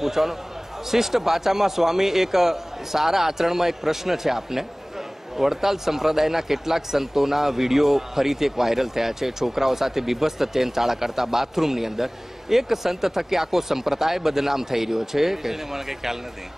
પૂછવાનો. શિષ્ટ ભાષામાં સ્વામી એક સારા આચરણમાં એક પ્રશ્ન છે આપને. વડતાલ સંપ્રદાયના કેટલાક સંતોના વીડિયો ફરીથી એક વાયરલ થયા છે. છોકરાઓ સાથે બીભસ્ત ચેન ચાળા કરતા બાથરૂમની અંદર એક સંત થકી આખો સંપ્રદાય બદનામ થઈ રહ્યો છે ખ્યાલ નથી.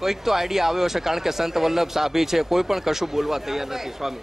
કોઈક તો આઈડિયા આવ્યો છે કારણ કે સંત વલ્લભ સાભી છે. કોઈ પણ કશું બોલવા તૈયાર નથી સ્વામી.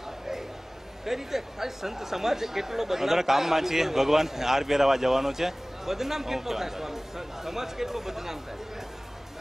કઈ રીતે સંત સમાજ કેટલો અંદર કામમાં છીએ. ભગવાન હાર પહેરાવા જવાનું છે. બદનામ કેટલો થાય સ્વામી? સમાજ કેટલો બદનામ થાય?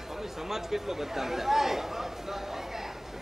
સ્વામી સમાજ કેટલો બદનામ થાય?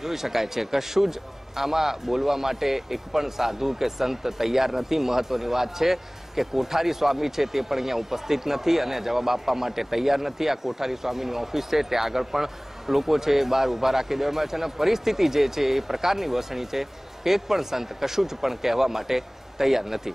જોઈ શકાય છે. કશું જ આમાં બોલવા માટે એક પણ સાધુ કે સંત તૈયાર નથી. મહત્વની વાત છે કે કોઠારી સ્વામી છે તે પણ અહીંયા ઉપસ્થિત નથી અને જવાબ આપવા માટે તૈયાર નથી. આ કોઠારી સ્વામીની ઓફિસ છે. તે આગળ પણ લોકો છે એ બહાર ઊભા રાખી દેવામાં છે અને પરિસ્થિતિ જે છે એ પ્રકારની વસણી છે. એક પણ સંત કશું જ પણ કહેવા માટે તૈયાર નથી.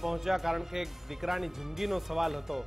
પહોંચ્યા કારણ કે એક દીકરાની જિંદગીનો સવાલ હતો.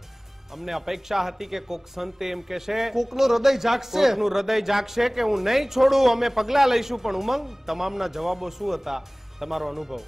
અમને અપેક્ષા હતી કે કોક સંત એમ કહેશે કોકનું હૃદય જાગશે. કોકનું હૃદય જાગશે કે હું નહીં છોડું અમે પગલા લઈશું પણ ઉમંગ તમામના જવાબો શું હતા? તમારો અનુભવ.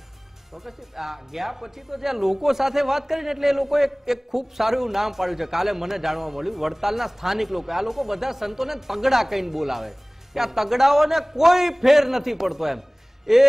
આ ગયા પછી તો જ્યાં લોકો સાથે વાત કરીને એટલે એ લોકો એક એક ખૂબ સારું એવું નામ પાડ્યું છે. કાલે મને જાણવા મળ્યું વડતાલના સ્થાનિક લોકો. આ લોકો બધા સંતોને તગડા કહીને બોલાવે. કે આ તગડાઓને કોઈ ફેર નથી પડતો એમ. એ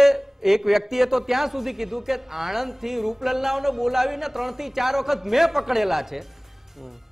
એક વ્યક્તિએ તો ત્યાં સુધી કીધું કે આણંદથી રૂપલલ્લાઓને બોલાવીને ત્રણથી ચાર વખત મેં પકડેલા છે.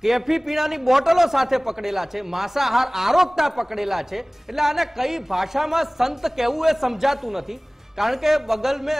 કેફી પીણાની બોટલો સાથે પકડેલા છે, માંસાહાર આરોગતા પકડેલા છે. એટલે આને કઈ ભાષામાં સંત કહેવું એ સમજાતું નથી. કારણ કે બગલ મેં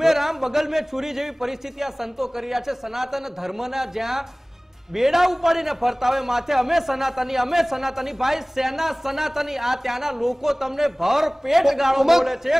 મેં રામ, બગલ મેં છુરી જેવી પરિસ્થિતિ આ સંતો કરી રહ્યા છે. સનાતન ધર્મના જ્યાં બેડા ઉપાડીને ફરતા હોય માથે અમે સનાતની અમે સનાતની ભાઈ સેના સનાતની આ ત્યાંના લોકો તમને ભર પેટ ગાળો બોલે છે.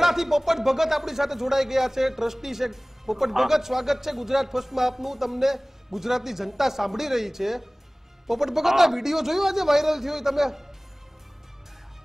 કામ પોપટ ભગત આપણી સાથે જોડાઈ ગયા છે. ટ્રસ્ટી છે પોપટ ભગત સ્વાગત છે. ગુજરાત ફર્સ્ટમાં આપનું તમને ગુજરાતની જનતા સાંભળી રહી છે. પોપટ ભગત આ વીડિયો જોયો આજે વાયરલ થયો તમે?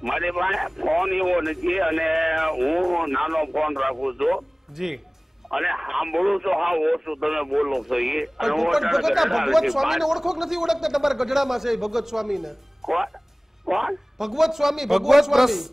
મારી પાસે ફોન એવો નથી અને હું નાનો ફોન રાખું છું. જી. અને સાંભળું છું હા ઓછું તમે બોલો છો એ. ભગવત સ્વામી ને ઓળખો નથી ઓળખતા? તમારા ગઢડામાં છે એ ભગત સ્વામીને. કોણ? કોણ? ભગવત સ્વામી ભગવત ભગવત સ્વામી.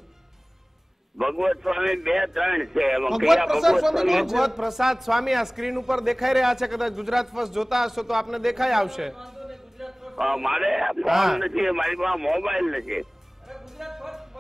ભગવત સ્વામી બે ત્રણ છે. ભગવત પ્રસાદ સ્વામી આ સ્ક્રીન ઉપર દેખાઈ રહ્યા છે. કદાચ ગુજરાત ફર્સ્ટ જોતા હશો તો આપને દેખાઈ આવશે. મારે ફોન નથી મારી પાસે મોબાઈલ નથી.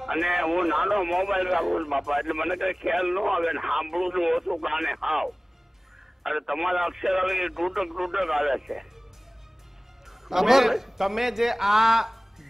અને હું નાનો મોબાઈલ રાખું બાપા એટલે મને કઈ ખ્યાલ ન આવે ને સાંભળું છું ઓછું કાને હાવ. અને તમારા અક્ષર હવે તૂટક તૂટક આવે છે. તમે તમે જે આ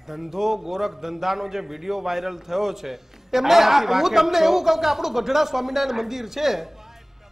ધંધો ગોરખ ધંધાનો જે વીડિયો વાયરલ થયો છે એમને હું તમને એવું કહું કે આપણું ગઢડા સ્વામિનારાયણ મંદિર છે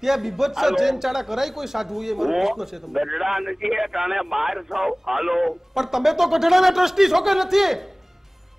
ત્યાં બીભત્સ જૈન ચાડા કરાય કોઈ સાધુ એ મારો પ્રશ્ન છે તમને. ગઢડા નથી કારણે બહાર સૌ હાલો. પણ તમે તો ગઢડાના ટ્રસ્ટી છો કે નથી?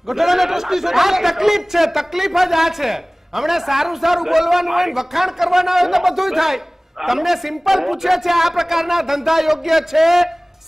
ગઢડાના ટ્રસ્ટી છો આ તકલીફ છે તકલીફ જ આ છે. હમણાં સારું સારું બોલવાનું હોય વખાણ કરવાના હોય તો બધું થાય. તમને સિમ્પલ પૂછે છે આ પ્રકારના ધંધા યોગ્ય છે?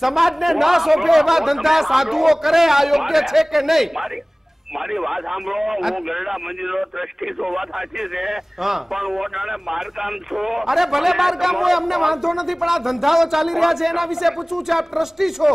સમાજને ન સોંપે એવા ધંધા સાધુઓ કરે આ યોગ્ય છે કે નહીં? મારી મારી વાત સાંભળો હું ગરડા મંદિરો ટ્રસ્ટી છું વાત સાચી છે. પણ હું અટાણે બારકામ છું. અરે ભલે અને બાર હોય અમને વાંધો નથી પણ આ ધંધાઓ ચાલી રહ્યા છે એના વિશે પૂછવું છે આપ ટ્રસ્ટી છો.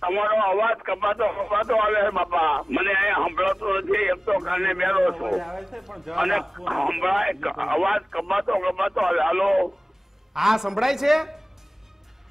તમારો અવાજ કપાતો કપાતો આવે છે બાપા. મને અહીંયા સંભળાતો નથી એક તો કારણે બેરો છું. અને સંભળાય અવાજ કપાતો કપાતો આવે હાલો. હા સંભળાય છે?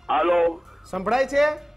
હાલો. સંભળાય છે?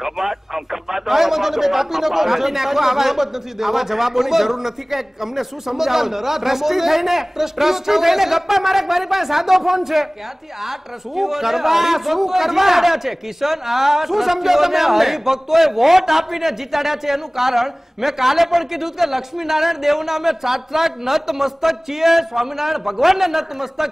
કપાત કપાતો કાંઈ વાંધો નહીં, કપાતો કાપી નાખો. કપાતો. કાપી નાખો આવા જવાબ જ નથી દેવો. આવા જવાબોની ઉમર- જરૂર નથી કે અમને શું ઉમર આ સમજાવો નરાધમોને ટ્રસ્ટી થઈને ટ્રસ્ટીઓ ટ્રસ્ટી ચાલે થઈને છે. ગપ્પા મારે મારી પાસે સાદો ફોન છે ક્યાંથી આ ટ્રસ્ટીઓને કરવા? હરિભક્તોએ શું કરવા? જીતાડ્યા છે કિશન આ શું સમજો તમે ટ્રસ્ટીઓને અમને? હરિભક્તોએ વોટ આપીને જીતાડ્યા છે એનું કારણ મેં કાલે પણ કીધું કે લક્ષ્મીનારાયણ દેવના અમે સાત્રાક નત મસ્તક છીએ સ્વામિનારાયણ ભગવાનને નત મસ્તક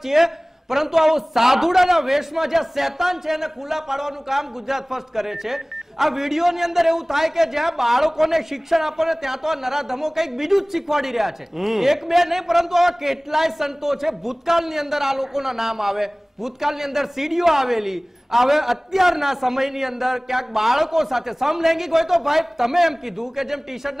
છીએ પરંતુ આવું સાધુડાના વેશમાં જ્યાં શેતાન છે એને ખુલ્લા પાડવાનું કામ ગુજરાત ફર્સ્ટ કરે છે આ વિડીયોની અંદર એવું થાય કે જ્યાં બાળકોને શિક્ષણ આપો ને ત્યાં તો આ નરાધમો કંઈક બીજું જ શીખવાડી રહ્યા છે. એક બે નહીં પરંતુ આવા કેટલાય સંતો છે ભૂતકાળની અંદર આ લોકોના નામ આવે ભૂતકાળની અંદર સીડીઓ આવેલી હવે અત્યારના સમયની અંદર ક્યાંક બાળકો સાથે સમલૈંગિક હોય તો ભાઈ તમે એમ કીધું કે જેમ ટી શર્ટ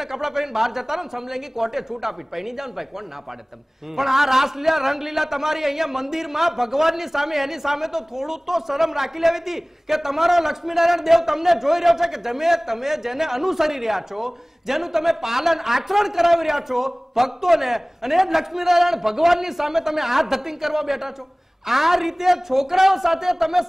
ને કપડા પહેરીને બહાર જતા ને સમલૈંગિક કોર્ટે છૂટ આપી પહેરી જાવ ભાઈ કોણ ના પાડે તમે પણ આ રાસલીલા રંગલીલા તમારી અહીંયા મંદિરમાં ભગવાનની સામે એની સામે તો થોડું તો શરમ રાખી લેવી હતી કે તમારો લક્ષ્મીનારાયણ દેવ તમને જોઈ રહ્યો છે કે તમે તમે જેને અનુસરી રહ્યા છો જેનું તમે પાલન આચરણ કરાવી રહ્યા છો ભક્તોને અને એ જ લક્ષ્મીનારાયણ ભગવાનની સામે તમે હાથ ધતિંગ કરવા બેઠા છો. આ રીતે છોકરાઓ સાથે તમે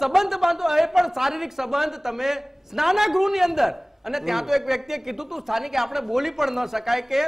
સંબંધ બાંધો, એ પણ શારીરિક સંબંધ, તમે સ્નાનાગૃહની અંદર. અને ત્યાં તો એક વ્યક્તિએ કીધું તું, સ્થાનિકે આપણે બોલી પણ ન શકાય કે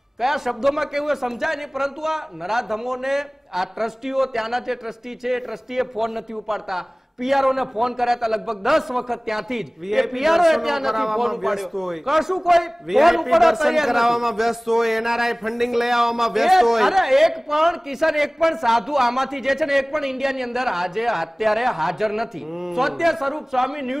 કયા શબ્દોમાં કેવું એ સમજાય નહીં, પરંતુ આ નરાધમોને, આ ટ્રસ્ટીઓ, ત્યાંના જે ટ્રસ્ટી છે, એ ટ્રસ્ટીએ ફોન નથી ઉપાડતા. પીઆરઓ ને ફોન કર્યા હતા લગભગ દસ વખત ત્યાંથી જ. પીઆરઓ ત્યાં નથી ફોન ઉપાડ્યો. કશું કોઈ ફોન ઉપાડવા કરાવવામાં વ્યસ્ત હોય એનઆરઆઈ ફંડિંગ લઈ આવવામાં વ્યસ્ત એક- હોય. અરે એક પણ કિશન એક પણ સાધુ આમાંથી જે છે ને એક પણ ઇન્ડિયા ની અંદર આજે અત્યારે હાજર નથી. સત્ય સ્વરૂપ સ્વામી ન્યૂ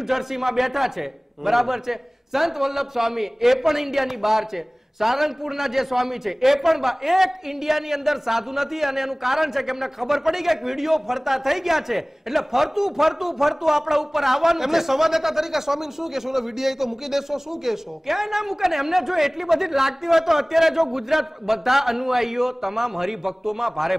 જર્સીમાં બેઠા છે. બરાબર છે? સંત વલ્લભ સ્વામી એ પણ ઇન્ડિયા ની બહાર છે. સારંગપુરના જે સ્વામી છે એ પણ એક ઇન્ડિયાની અંદર સાધુ નથી અને એનું કારણ છે કે એમને ખબર પડી કે વીડિયો ફરતા થઈ ગયા છે. એટલે ફરતું ફરતું ફરતું આપણા ઉપર આવવાનું એમને સંવાદદાતા તરીકે સ્વામી શું કહેશો? વીડિયો તો મૂકી દેશો શું કહેશો? ક્યાંય ના મૂકે ને એમને જો એટલી બધી લાગતી હોય તો અત્યારે જો ગુજરાત બધા અનુયાયીઓ તમામ હરિભક્તોમાં ભારે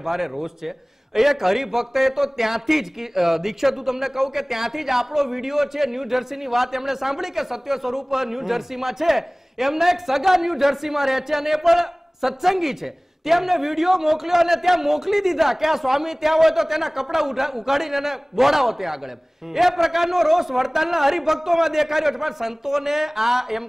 ભારે રોષ છે. એક હરિભક્તે તો ત્યાંથી જ દીક્ષિત હું તમને કહું કે ત્યાંથી જ આપણો વીડિયો છે ન્યૂ જર્સીની વાત એમણે સાંભળી કે સત્ય સ્વરૂપ ન્યૂ જર્સીમાં છે. એમના એક સગા ન્યૂ જર્સીમાં રહે છે અને એ પણ સત્સંગી છે. તેમને વીડિયો મોકલ્યો અને ત્યાં મોકલી દીધા કે આ સ્વામી ત્યાં હોય તો તેના કપડા ઉઘાડીને એને દોડાવો ત્યાં આગળ એ પ્રકારનો રોષ વડતાલના હરિભક્તોમાં દેખાડ્યો છે. પણ સંતોને આ એમ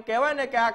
કહેવાય ને કે આ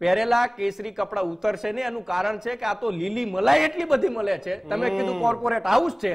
પહેરેલા કેસરી કપડા ઉતરશે ને એનું કારણ છે કે આ તો લીલી મલાઈ એટલી બધી મળે છે. તમે કીધું કોર્પોરેટ હાઉસ છે.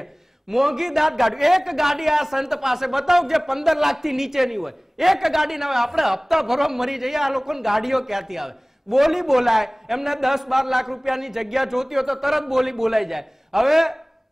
મોંઘી દાંત ગાડી. એક ગાડી આ સંત પાસે બતાવો જે પંદર લાખથી નીચેની હોય. એક ગાડી ના હોય. આપણે હપ્તા ભરવા મરી જઈએ, આ લોકોને ગાડીઓ ક્યાંથી આવે? બોલી બોલાય. એમને દસ બાર લાખ રૂપિયાની જગ્યા જોતી હોય તો તરત બોલી બોલાઈ જાય. હવે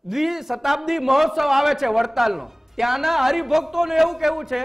દ્વિ શતાબ્દી મહોત્સવ આવે છે વડતાલનો. ત્યાંના હરિભક્તોનું એવું કેવું છે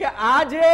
કે આ જે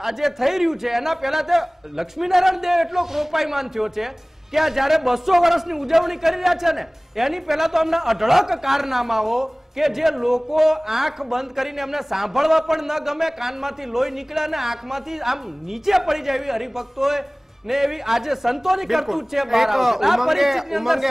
આ જે થઈ રહ્યું છે, એના પહેલા તે લક્ષ્મીનારાયણ દેવ એટલો કૃપાયમાન થયો છે કે આ જ્યારે બસો વર્ષની ઉજવણી કરી રહ્યા છે ને એની પહેલા તો અમને અઢળક કારનામાઓ કે જે લોકો આંખ બંધ કરીને એમને સાંભળવા પણ ન ગમે કાનમાંથી લોહી નીકળે અને આંખમાંથી આમ નીચે પડી જાય એવી હરિભક્તોએ ને એવી આજે સંતોની કરતું છે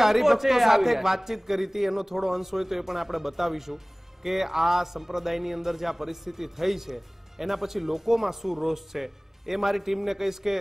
હરિભક્તો સાથે. વાતચીત કરી હતી એનો થોડો અંશ હોય તો એ પણ આપણે બતાવીશું કે આ સંપ્રદાયની અંદર જે આ પરિસ્થિતિ થઈ છે એના પછી લોકોમાં શું રોષ છે એ મારી ટીમને કહીશ કે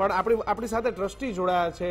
પણ આપણી આપણી સાથે ટ્રસ્ટી જોડાયા છે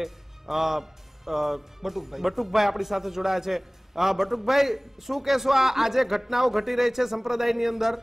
બટુકભાઈ. બટુકભાઈ આપણી સાથે જોડાયા છે. અ, બટુકભાઈ શું કહેશો આ આજે ઘટનાઓ ઘટી રહી છે સંપ્રદાયની અંદર?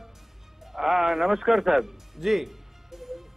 હા નમસ્કાર સાહેબ. જી.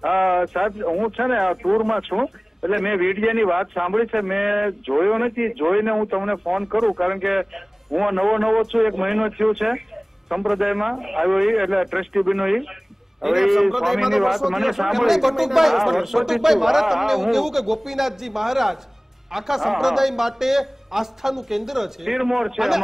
હા સાહેબ હું છે ને આ ટૂરમાં છું એટલે મેં વિડીયોની વાત સાંભળી છે મેં જોયો નથી જોઈને હું તમને ફોન કરું કારણ કે હું નવો નવો છું એક મહિનો થયો છે સંપ્રદાયમાં આવ્યો એટલે ટ્રસ્ટી બન્યો ગોપીનાથજી મહારાજ આખા સંપ્રદાય માટે આસ્થાનું કેન્દ્ર છે. અને-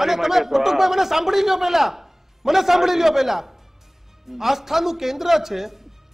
તમે. મને સાંભળી લ્યો પેલા મને સાંભળી લ્યો પહેલા. આસ્થાનું કેન્દ્ર છે.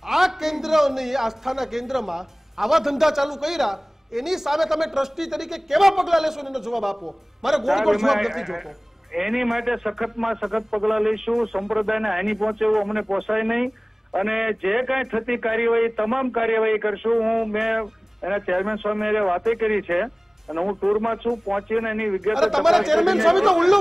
આ કેન્દ્રની આસ્થાના કેન્દ્રમાં આવા ધંધા ચાલુ કર્યા. એની સામે તમે ટ્રસ્ટી તરીકે કેવા પગલા લેશો એનો જવાબ આપો. મારે ગોળ ગોળ જવાબ નથી જોતો. એની માટે સખતમાં સખત પગલા લઈશું. સંપ્રદાયને હાની પહોંચે એવું અમને પોસાય નહીં. અને જે કાંઈ થતી કાર્યવાહી તમામ કાર્યવાહી કરશું. હું મેં એના ચેરમેન સ્વામી વાતે કરી છે અને હું ટૂરમાં છું પહોંચીને એની વિગત તમારા ચેરમેન સ્વામી તો ઉલ્લુ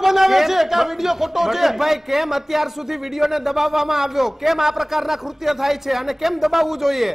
બનાવે છે કે આ વીડિયો ખોટો છે? ભાઈ કેમ અત્યાર સુધી વિડીયોને દબાવવામાં આવ્યો? કેમ આ પ્રકારના કૃત્ય થાય છે? અને કેમ દબાવવું જોઈએ?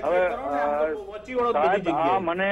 સાહેબ, આ મને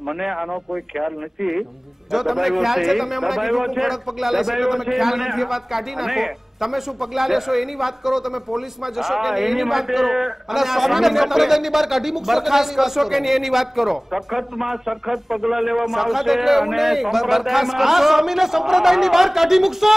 મને આનો કોઈ ખ્યાલ નથી. જો તમને ખ્યાલ છે તમે હમણાં કીધું કડક પગલા લેશો તમે ખ્યાલ નથી વાત કાઢી નાખો. તમે શું પગલા લેશો એની વાત કરો તમે પોલીસમાં જશો કે એની વાત કરો. અને સ્વામીને સંપ્રદાયની બહાર કાઢી મૂકશો કે બરખાસ્ત એની વાત કરશો કે કરો. નહીં એની વાત કરો. સખતમાં સખત પગલા લેવામાં આવશે એટલે અને બરખાસ્ત આ સ્વામીને સંપ્રદાયની બહાર કાઢી મૂકશો.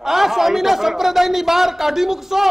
આ સ્વામીને ખરો. સંપ્રદાયની બહાર કાઢી મૂકશો.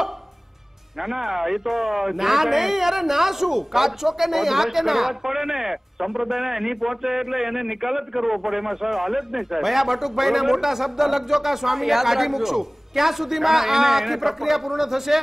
ના ના એ તો ના નહીં અરે ના શું? કાચો કે નહીં આ કે ના? પડે ને સંપ્રદાયને એની પહોંચે એટલે એને નિકાલ જ કરવો પડે એમાં સર હાલે જ નહીં સાહેબ. ભયા બટુકભાઈ ના મોટા શબ્દ લખજો કે સ્વામી કાઢી મૂકશું. ક્યાં સુધીમાં આ આખી પ્રક્રિયા પૂર્ણ થશે?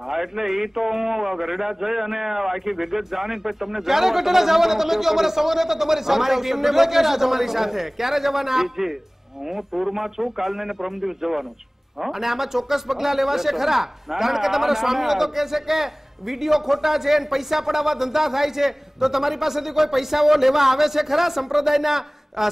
હા એટલે એ તો હું ગરડા જઈ અને આખી વિગત જાણી પછી તમને ક્યારે ગઢડા જવાના? તમે કયો અમારા સવારે હતા તમારી સાથે ટીમને ગઢડા તમારી જવાના? સાથે? ક્યારે જવાના? જી. હું ટૂરમાં છું કાલને ને પરમ દિવસ જવાનું છું? અને આમાં ચોક્કસ પગલા લેવાશે ખરા. કારણ કે તમારા સ્વામીઓ તો. કહે છે કે વીડિયો ખોટા છે પૈસા પડાવવા ધંધા થાય છે તો તમારી પાસેથી કોઈ પૈસાઓ લેવા આવે છે ખરા? સંપ્રદાયના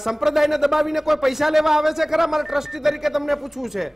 સંપ્રદાયને દબાવીને કોઈ પૈસા લેવા આવે છે ખરા? મારા ટ્રસ્ટી તરીકે તમને પૂછવું છે.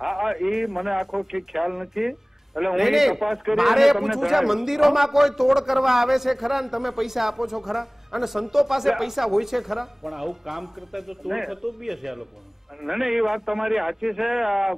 હા હા એ મને આખો કે ખ્યાલ નથી. એટલે હું નહીં ઈ નહીં. તપાસ કરી મારે પૂછવું છે મંદિરોમાં કોઈ તોડ કરવા આવે છે ખરા? ને તમે પૈસા આપો છો ખરા? અને સંતો પાસે પૈસા હોય છે ખરા? પણ આવું કામ કરતા તો તોડ. થતો બી હશે આ લોકોને. ના ના, એ વાત તમારી સાચી છે.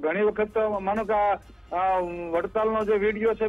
ઘણી વખત માનો કે વડતાલનો જે વીડિયો છે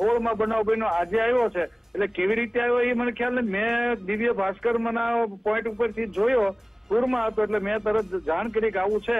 હોળમાં બનાવ બન્યો, આજે આવ્યો છે. એટલે કેવી રીતે આવ્યો એ મને ખ્યાલ નથી. મેં દિવ્ય ભાસ્કર મના પોઈન્ટ ઉપરથી જોયો, પૂરમાં હતો, એટલે મેં તરત જાણ કરી કે આવું છે.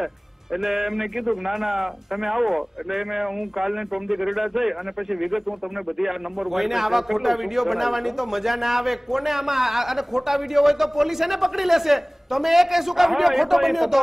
એટલે એમને કીધું ના ના તમે આવો. એટલે મેં હું કાલને ટોમદી ગરડા જઈ અને પછી વિગત હું તમને બધી આ નંબર કોઈને આવા ખોટા વીડિયો બનાવવાની તો મજા ના આવે. કોને આમાં અને ખોટા વીડિયો હોય તો પોલીસ એને પકડી લેશે. તમે એ કહેશું કે વીડિયો ખોટો બન્યો તો.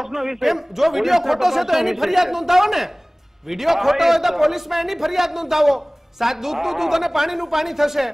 એમ જો વીડિયો ખોટો છે તો એની ફરિયાદ. નોંધાવો ને. વીડિયો ખોટો હોય તો પોલીસ પોલીસમાં એની ફરિયાદ નોંધાવો. સાત દૂધનું દૂધ. અને પાણીનું પાણી થશે.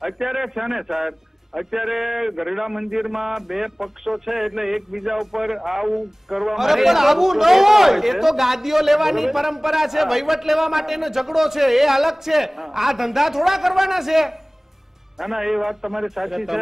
અત્યારે છે ને સાહેબ અત્યારે ગરડા મંદિરમાં બે પક્ષો છે એટલે એકબીજા ઉપર આવું કરવા માટે- આવું ન હોય. એ તો ગાદીઓ લેવાની પરંપરા છે વહીવટ લેવા માટેનો ઝઘડો છે એ અલગ છે. આ ધંધા થોડા કરવાના છે. ના ના એ વાત તમારી સાચી છે.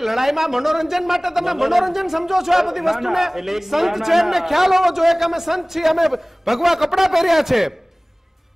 લડાઈમાં મનોરંજન માટે તમે મનોરંજન. સમજો છો આ બધી વસ્તુને? સંત છે એમને ખ્યાલ હોવો જોઈએ કે અમે સંત છીએ અમે ભગવા કપડા પહેર્યા છે.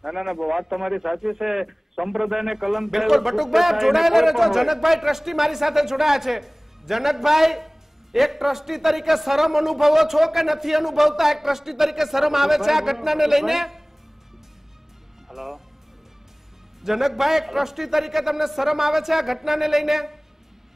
ના ના ના વાત તમારી સાચી છે. સંપ્રદાયને કલમ બિલકુલ બટુકભાઈ આપ જોડાયેલા રહેજો. જનકભાઈ ટ્રસ્ટી મારી સાથે જોડાયા છે. જનકભાઈ એક ટ્રસ્ટી તરીકે શરમ અનુભવો છો કે નથી અનુભવતા? એક ટ્રસ્ટી તરીકે શરમ આવે છે આ ઘટનાને લઈને? હેલો. જનકભાઈ એક ટ્રસ્ટી તરીકે તમને શરમ આવે છે આ ઘટનાને લઈને?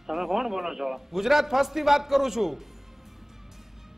તમે કોણ બોલો છો? ગુજરાત ફર્સ્ટથી વાત કરું છું.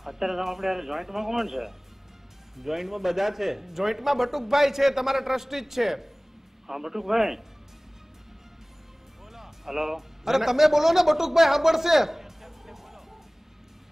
અત્યારે આપણે જોઈન્ટમાં કોણ છે? જોઈન્ટમાં બધા છે? જોઈન્ટમાં બટુકભાઈ છે તમારા ટ્રસ્ટી જ છે. હા બટુકભાઈ. હેલો અરે તમે બોલો ને બટુકભાઈ સાંભળશે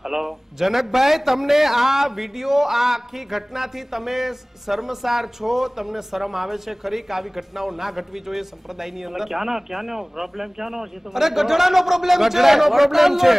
હેલો જનકભાઈ તમને આ વીડિયો આ આખી ઘટનાથી તમે શર્મસાર છો તમને શરમ આવે છે ખરી કે આવી ઘટનાઓ ના ઘટવી જોઈએ સંપ્રદાયની અંદર? ક્યાંનો ક્યાંનો પ્રોબ્લેમ ક્યાંનો છે અરે ગઢડાનો પ્રોબ્લેમ છે. ગઢડાનો પ્રોબ્લેમ છે.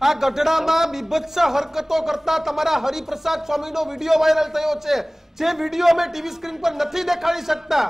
આ ગઢડામાં બીભત્સ હરકતો કરતા તમારા હરિપ્રસાદ સ્વામીનો વીડિયો વાયરલ થયો છે. જે વીડિયો અમે ટીવી સ્ક્રીન પર નથી દેખાડી શકતા.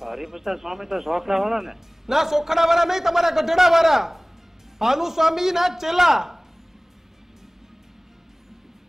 હરિપ્રસાદ સ્વામી તો સોખડા વાળા ને. ના સોખડા વાળા નહીં તમારા ગઢડા વાળા ભાનુ સ્વામી ના ચેલા.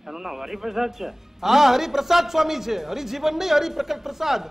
એનું નામ હરિપ્રસાદ છે? હા હરિપ્રસાદ સ્વામી છે. હરિજીવન નહીં હરિપ્રકાશ પ્રસાદ.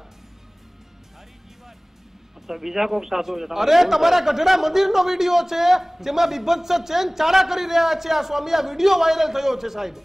બીજા કોક સાધુ છે. અરે તમારા ગઢડા મંદિરનો વીડિયો છે જેમાં બીભત્સ ચેન ચાળા કરી રહ્યા છે. આ સ્વામી આ વીડિયો વાયરલ થયો છે સાહેબ.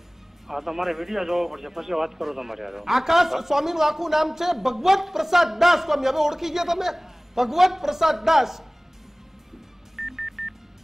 હા તમારે વીડિયો જોવો પડશે. પછી વાત કરો તમારે આકાશ સ્વામીનું આખું નામ છે ભગવત પ્રસાદ દાસ સ્વામી. હવે ઓળખી ગયા તમે? ભગવત પ્રસાદ દાસ.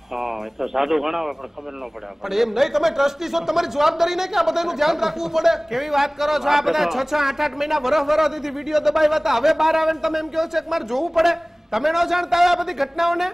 હા એ તો સાધુ ગણાવે પણ ખબર ન પડે પણ એમ નહીં તમે ટ્રસ્ટી છો તમારી જવાબદારી નહીં કે આ બધાનું ધ્યાન રાખવું પડે? કેવી વાત કરો છો? આ બધા છ છ આઠ આઠ મહિના વરસથી વીડિયો દબાવ્યા હતા. હવે બહાર આવે ને તમે એમ કહો છો કે મારે જોવું પડે. તમે ન જાણતા આ બધી ઘટનાઓને?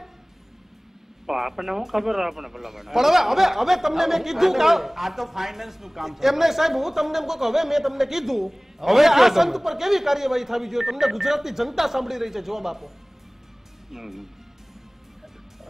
આપણને શું ખબર આપણે પણ હવે હવે હવે તમને મેં કીધું આ- આ તો ફાઇનાન્સનું કામ છે. સાહેબ હું તમને એમ કહું કે હવે મેં તમને કીધું. હવે આ સંત પર કેવી કાર્યવાહી થવી જોઈએ? તમને ગુજરાતની જનતા સાંભળી રહી છે. જવાબ આપો.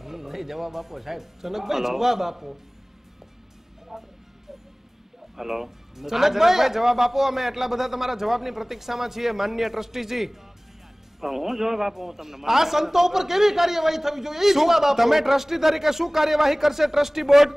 નહીં જવાબ આપો સાહેબ. જનકભાઈ જવાબ આપો. હેલો. જનકભાઈ જવાબ આપો. અમે એટલા બધા તમારા જવાબની પ્રતીક્ષામાં છીએ માન્ય ટ્રસ્ટીજી. પણ હું જવાબ આપું તમને આ સંતો ઉપર કેવી કાર્યવાહી થવી જોઈએ? એ જવાબ આપો. તમે ટ્રસ્ટી તરીકે શું કાર્યવાહી કરશે ટ્રસ્ટી બોર્ડ?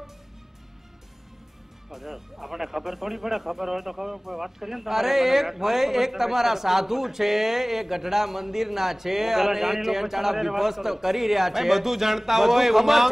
આપણને ખબર થોડી પડે ખબર હોય તો ખબર વાત કરીએ ને અરે એક ભાઈ એક તમારા સાધુ છે એ ગઢડા મંદિરના છે અને ચેનચાળા વિભસ્ત કરી. રહ્યા છે. બધું જાણતા હોય, ના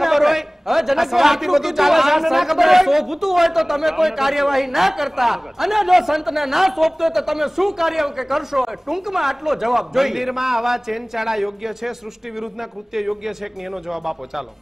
ખબર હોય. હવે જનકભાઈ બધું ચાલે છે, ના ખબર હોય. શોભતું હોય તો તમે કોઈ કાર્યવાહી ના કરતા. અને જો સંતને ના શોભતું તો તમે શું કાર્ય કે કરશો? ટૂંકમાં આટલો જવાબ જોઈએ. મંદિરમાં આવા ચેનચાળા યોગ્ય છે સૃષ્ટિ વિરુદ્ધના કૃત્ય યોગ્ય છે કે એનો જવાબ આપો ચાલો.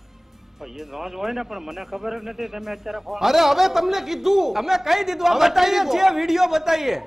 અરે હવે તમને કીધું. અમે કઈ દીધું બતાવીએ છીએ વીડિયો બતાવીએ.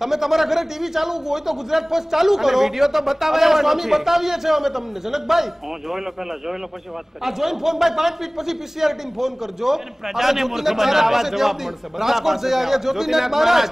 તમે તમારા ઘરે ટીવી ચાલુ હોય તો ગુજરાત ફર્સ્ટ ચાલુ કરો. વીડિયો તો બતાવે સ્વામી બતાવીએ છે અમે તમને. જનકભાઈ હું જોઈ લો પહેલા જોઈ લો પછી વાત આ જોઈન ફોન ભાઈ 5 મિનિટ પછી પીસીઆર ટીમ ફોન કરજો. પ્રજાને બનાવવા જવાબ મળશે. રાજકોટ જઈ આવ્યા. જ્યોતિનાથ મહારાજ.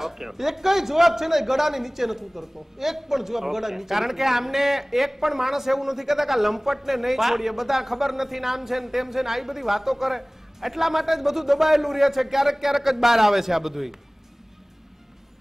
એક કઈ જવાબ છે ને ગળાની નીચે નથી ઉતરતો. એક પણ જવાબ ગળાની નીચે કારણ કે આમને એક પણ માણસ એવું નથી કહેતા કે લંપટને નહીં છોડીએ. બધા ખબર નથી નામ આમ છે ને તેમ છે ને આવી બધી વાતો કરે. એટલા માટે જ બધું દબાયેલું રહે છે. ક્યારેક ક્યારેક જ બહાર આવે છે આ બધું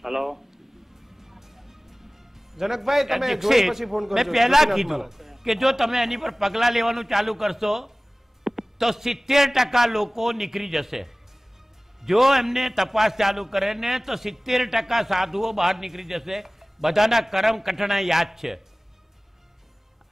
હલો જનકભાઈ તમે પછી ફોન કરજો. મેં પહેલા કીધું કે જો તમે એની પર પગલા લેવાનું ચાલુ કરશો તો સિત્તેર ટકા લોકો નીકળી જશે. જો એમને તપાસ ચાલુ કરે ને તો સિત્તેર ટકા સાધુઓ બહાર નીકળી જશે. બધાના કરમ કઠણા યાદ છે.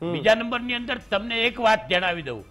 બીજા નંબરની અંદર તમને એક વાત જણાવી દઉં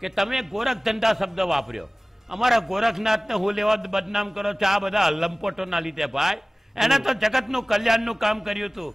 કે તમે ગોરખ ધંધા શબ્દ વાપર્યો. અમારા ગોરખનાથને હું લેવા બદનામ કરો છો? આ બધા લંપટોના લીધે ભાઈ. એને તો જગતનું કલ્યાણનું કામ કર્યું હતું.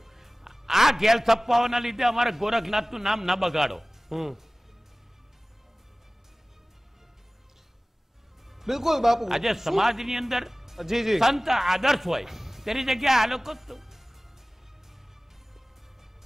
આ ઘેર થપ્પાઓના લીધે અમારે ગોરખનાથનું નામ ના બગાડો. બિલકુલ બાપુ. આજે સમાજની અંદર જી જી. સંત આદર્શ હોય તેની જગ્યાએ આ લોકો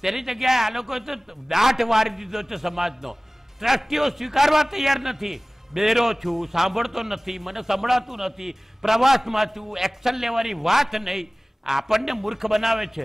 તેની જગ્યાએ આ લોકો તો દાટ વારી દીધો છે સમાજનો. ટ્રસ્ટીઓ સ્વીકારવા તૈયાર નથી. બેરો છું સાંભળતો નથી મને સંભળાતું નથી. પ્રવાસમાં છું એક્શન લેવાની વાત નહીં. આપણને મૂર્ખ બનાવે છે.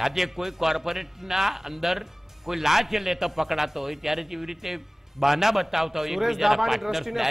આજે કોઈ કોર્પોરેટના અંદર કોઈ લાંચ લેતો પકડાતો હોય ત્યારે જેવી રીતે બાના બતાવતા હોય એકબીજાના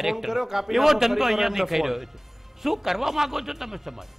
એવો ધંધો અહીંયા દેખાઈ રહ્યો છે. શું કરવા માંગો છો તમે સમાજ?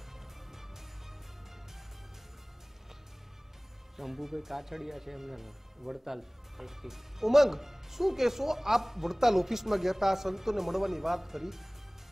શંભુભાઈ કાછડિયા છે એમને વડતાલ ઉમંગ શું કહેશો? આપ વડતાલ ઓફિસમાં ગયા હતા સંતોને મળવાની વાત કરી.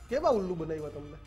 કેવા ઉલ્લુ બનાવ્યા તમને?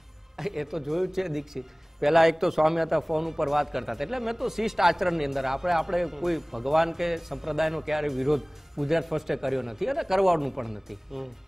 એ તો જોયું છે દીક્ષિત. પહેલા એક તો સ્વામી હતા ફોન ઉપર વાત કરતા હતા. એટલે મેં તો શિષ્ટ આચરણની અંદર આપણે આપણે કોઈ ભગવાન કે સંપ્રદાયનો ક્યારે વિરોધ ગુજરાત ફર્સ્ટે કર્યો નથી અને કરવાનું પણ નથી.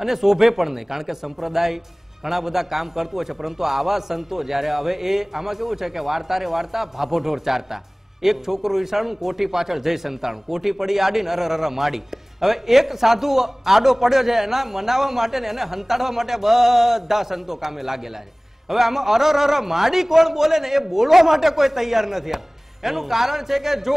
અને શોભે પણ નહીં કારણ કે સંપ્રદાય ઘણા બધા કામ કરતું હોય છે પરંતુ આવા સંતો જ્યારે હવે એ આમાં કેવું છે કે વાર્તા રે વાર્તા ભાભોઢોર ચારતા. એક છોકરું વિસાણું કોઠી પાછળ જઈ સંતાણું. કોઠી પડી આડીને અર અરર માડી. હવે એક સાધુ આડો પડ્યો છે એના મનાવવા માટે ને એને હંતાડવા માટે બધા સંતો કામે લાગેલા છે. હવે આમાં અરર અર માડી કોણ બોલે ને એ બોલવા માટે કોઈ તૈયાર નથી એનું કારણ છે કે જો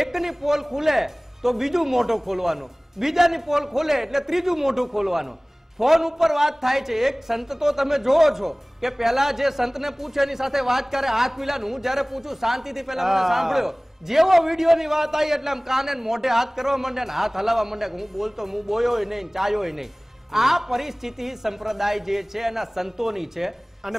એકની પોલ ખુલે તો બીજું મોઢું ખોલવાનું. બીજાની પોલ ખોલે એટલે ત્રીજું મોઢું ખોલવાનું. ફોન ઉપર વાત થાય છે. એક સંત તો તમે જોવો છો કે પેલા જે સંતને પૂછે એની સાથે વાત કરે હાથ મિલાન હું જયારે પૂછું શાંતિથી પેલા મને સાંભળ્યો. જેવો વીડિયો ની વાત આવી એટલે આમ કાને મોઢે હાથ કરવા માંડે ને હાથ હલાવવા માંડે કે હું બોલતો હું બોયો નહીં ચાયો નહીં. આ પરિસ્થિતિ સંપ્રદાય જે છે એના સંતોની છે. અને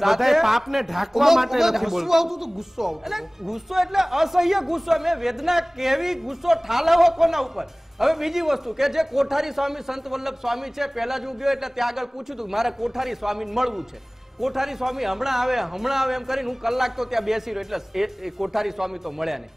બધાય પાપને ઢાંકવા માટે નથી બોલતો. આવતું તો ગુસ્સો આવતો એટલે ગુસ્સો એટલે અસહ્ય ગુસ્સો. મે વેદના કેવી ગુસ્સો ઠાલવો કોના ઉપર. હવે બીજી વસ્તુ કે જે કોઠારી સ્વામી સંત વલ્લભ સ્વામી છે પહેલા જ હું ગયો એટલે ત્યાં આગળ પૂછ્યું હતું મારે કોઠારી સ્વામીને મળવું છે. કોઠારી સ્વામી હમણાં આવે હમણાં આવે એમ કરીને હું કલાક તો ત્યાં બેસી રહ્યો એટલે કોઠારી સ્વામી તો મળ્યા નહીં.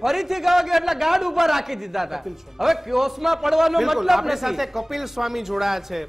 ફરીથી ગયો ગયો એટલે ગાઢ ઊભા રાખી દીધા હતા. હવે ક્યોસમાં પડવાનો મતલબ આપણી નથી. સાથે કપિલ સ્વામી જોડાયા છે.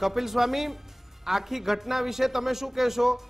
કપિલ સ્વામી આખી ઘટના વિશે તમે શું કહેશો?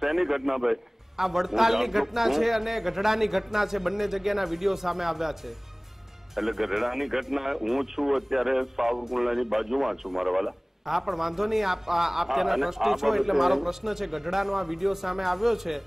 શેની ઘટના ભાઈ? આ વડતાલની ઘટના છે. અને ગઢડાની ઘટના છે. બંને જગ્યાના વીડિયો સામે આવ્યા છે. એટલે ગઢડાની ઘટના હું છું અત્યારે સાવરકુંડલાની બાજુમાં છું મારા વાલા. હા પણ વાંધો નહીં. આપ આપ તેના ટ્રસ્ટી છો એટલે મારો પ્રશ્ન છે. ગઢડાનો આ વીડિયો સામે આવ્યો છે.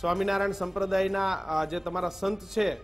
સ્વામિનારાયણ સંપ્રદાયના જે તમારા સંત છે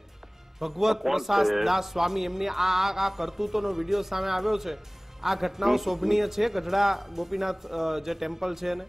ભગવત પ્રસાદ દાસ સ્વામી એમની આ આ- આ કરતૂતોનો વીડિયો સામે આવ્યો છે. આ ઘટનાઓ શોભનીય છે? ગઢડા ગોપીનાથ જે ટેમ્પલ છે એને?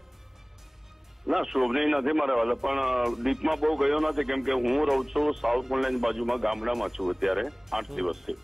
ના શોભનીય નથી મારા વાલા પણ ડીપમાં બહુ ગયો નથી કેમ કે હું રહું છું સાવરકુંડલાની બાજુમાં ગામડામાં છું અત્યારે આઠ દિવસથી.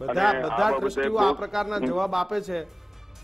બધા બધા દ્રષ્ટિઓ આ પ્રકારના જવાબ આપે છે.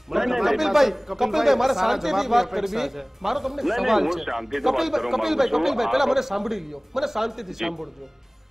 મને નહીં, નહીં, તમારી કપિલભાઈ કપિલભાઈ મારે શાંતિથી વાત કરવી. મારો તમને સવાલ છે. કપિલભાઈ કપિલભાઈ કપિલભાઈ પેલા મને સાંભળી લ્યો. મને શાંતિથી સાંભળજો.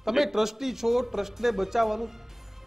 તમે ટ્રસ્ટી છો ટ્રસ્ટને બચાવવાનું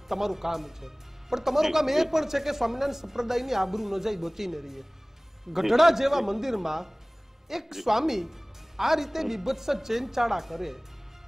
તમારું કામ છે. પણ તમારું કામ એ પણ છે કે સ્વામિનારાયણ સંપ્રદાયની આબરૂ ન જાય બચીને રહીએ. ગઢડા જેવા મંદિરમાં એક સ્વામી આ રીતે વિભત્સ ચેનચાળા કરે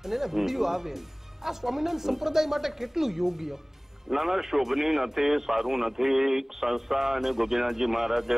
અને એના વીડિયો આવે. આ સ્વામિનારાયણ સંપ્રદાય માટે કેટલું યોગ્ય? ના ના શોભની નથી સારું નથી. સંસ્થા અને ગોપીનાથજી મહારાજ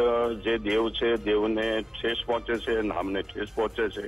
જે દેવ છે દેવને ઠેસ પહોંચે છે નામને ઠેસ પહોંચે છે.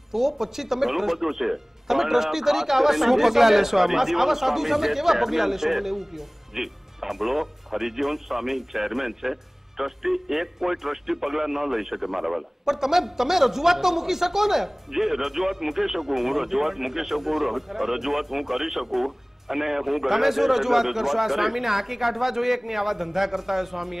તો પછી તમે ઘણું બધું છે. તમે ટ્રસ્ટી તરીકે આવા શું પગલા લેશો આમાં? આવા સાધુ સામે કેવા પગલા લેશો મને એવું કહો? જી સાંભળો હરિજીવન સ્વામી ચેરમેન છે. ટ્રસ્ટી એક કોઈ ટ્રસ્ટી પગલા ન લઈ શકે મારા વાળા પણ તમે તમે રજૂઆત તો મૂકી શકો ને? જે રજૂઆત મૂકી શકું હું રજૂઆત મૂકી શકું રજૂઆત હું કરી શકું. અને હું તમે શું રજૂઆત કરશો? આ. સ્વામીને હાકી કાઢવા જોઈએ કે નહીં? આવા ધંધા કરતા હોય સ્વામી.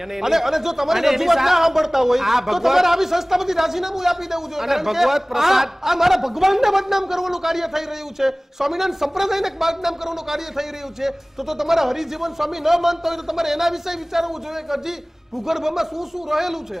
અને અને અને જો તમારી રજૂઆત ના સાંભળતા હોય તો તમારે આવી સંસ્થામાંથી રાજીનામું આપી દેવું જોઈએ અને ભગવત પ્રસાદ- આ- મારા ભગવાનને બદનામ કરવાનું કાર્ય થઈ રહ્યું છે. સ્વામિનારાયણ સંપ્રદાયને બદનામ કરવાનું કાર્ય થઈ રહ્યું છે. તો તો તમારા હરિજીવન સ્વામી ન માનતા હોય તો તમારે એના વિશે વિચારવું જોઈએ કે હજી ભૂગર્ભમાં શું શું રહેલું છે?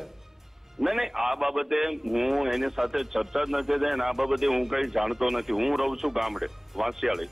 નહીં નહીં આ બાબતે હું એની સાથે ચર્ચા જ નથી થઈ આ બાબતે હું કઈ જાણતો નથી. હું રહું છું ગામડે વાંસિયાળી.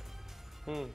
હમ.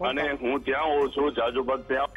અને હું ત્યાં હોઉં છું જાજુબાગ ત્યાં.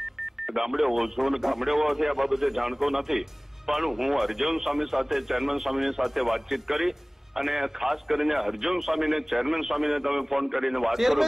ગામડે હોઉં છું ગામડે હોવાથી આ બાબતે જાણતો નથી. પણ હું અર્જુન સ્વામી સાથે ચેરમેન સ્વામીની સાથે વાતચીત કરી અને ખાસ કરીને અર્જુન સ્વામીને ચેરમેન સ્વામીને તમે ફોન કરીને વાત કરો.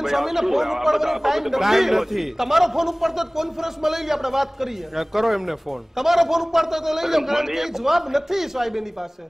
તમારો ફોન ઉપાડતો કોન્ફરન્સમાં લઈ લે આપણે વાત કરીએ. કરો એમને ફોન. તમારો ફોન ઉપાડતો તો લઈ લો કારણ કે જવાબ નથી સાહેબ એની પાસે.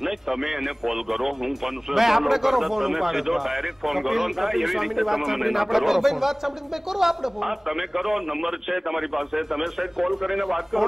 નહીં તમે એને કોલ કરો હું આપણે કરો ફોન સીધો ડાયરેક્ટ ફોન કરો એવી રીતે તમે મને કરો. કરો. વાત સાંભળીને કરો આપણે ફોન હા તમે કરો નંબર છે તમારી પાસે તમે સાહેબ કોલ કરીને વાત કરો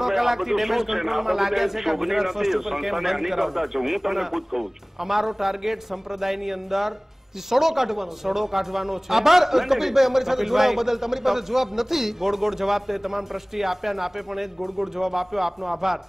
હું તમને ખુદ કહું છું. અમારો ટાર્ગેટ સંપ્રદાયની અંદર સડો કાઢવાનો સડો કાઢવાનો છે. આભાર. કપિલભાઈ અમારી સાથે જોડાવા બદલ તમારી પાસે જવાબ નથી. ગોળ ગોળ જવાબ તે તમામ ટ્રસ્ટી આપ્યા ને આપે પણ એ જ ગોળ ગોળ જવાબ આપ્યો. આપનો આભાર.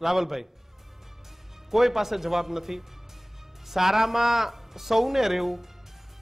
રાવલભાઈ. કોઈ પાસે જવાબ નથી. સારામાં સૌને રહેવું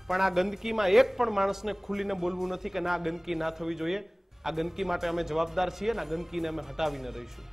પણ આ ગંદકીમાં એક પણ માણસને ખુલીને બોલવું નથી કે ના આ ગંદકી ના થવી જોઈએ. આ ગંદકી માટે અમે જવાબદાર છીએ ને આ ગંદકીને અમે હટાવીને રહીશું.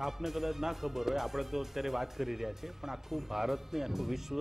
આપને કદાચ ના ખબર હોય આપણે તો અત્યારે વાત કરી રહ્યા છીએ પણ આખું ભારત ને આખું વિશ્વ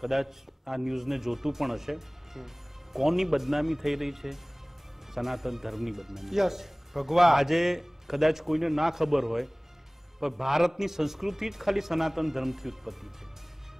કદાચ આ ન્યૂઝને જોતું પણ હશે. કોની બદનામી થઈ રહી છે? સનાતન ધર્મની બદનામી. યસ. ભગવાન. આજે કદાચ કોઈને ના ખબર હોય પણ ભારતની સંસ્કૃતિ જ ખાલી સનાતન ધર્મથી ઉત્પત્તિ છે.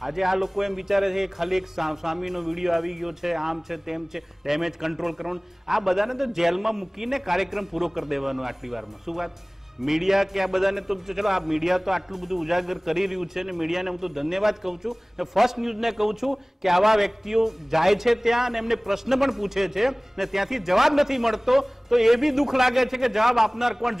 આજે આ લોકો એમ વિચારે છે કે ખાલી એક સ્વામીનો વીડિયો આવી ગયો છે, આમ છે, તેમ છે ડેમેજ કંટ્રોલ કરવાનું. આ બધાને તો જેલમાં મૂકીને કાર્યક્રમ પૂરો કરી દેવાનો આટલી વારમાં. શું વાત? મીડિયા કે આ બધાને તો ચલો, આ મીડિયા તો આટલું બધું ઉજાગર કરી રહ્યું છે અને મીડિયાને હું તો ધન્યવાદ કહું છું ને ફર્સ્ટ ન્યૂઝને કહું છું કે આવા વ્યક્તિઓ જાય છે ત્યાં અને એમને પ્રશ્ન પણ પૂછે છે ને ત્યાંથી જવાબ નથી મળતો તો એ બી દુઃખ લાગે છે કે જવાબ આપનાર કોણ?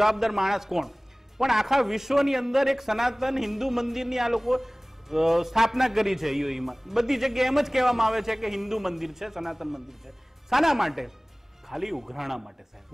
જવાબદાર માણસ કોણ? પણ આખા વિશ્વની અંદર એક સનાતન હિન્દુ મંદિરની આ લોકો સ્થાપના કરી છે યુએઈમાં. બધી જગ્યાએ એમ જ કહેવામાં આવે છે કે હિન્દુ મંદિર છે સનાતન મંદિર છે. શાના માટે? ખાલી ઉઘરાણા માટે સાહેબ.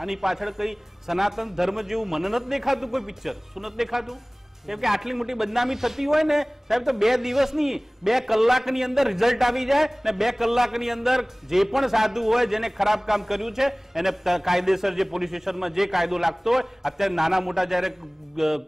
આની પાછળ કઈ સનાતન ધર્મ જેવું મને નથી દેખાતું કોઈ પિક્ચર શું નથી દેખાતું? કેમ કે આટલી મોટી બદનામી થતી હોય ને સાહેબ તો બે દિવસની બે કલાકની અંદર રિઝલ્ટ આવી જાય ને બે કલાકની અંદર જે પણ સાધુ હોય જેને ખરાબ કામ કર્યું છે, એને કાયદેસર જે પોલીસ સ્ટેશનમાં જે કાયદો લાગતો હોય, અત્યારે નાના મોટા જ્યારે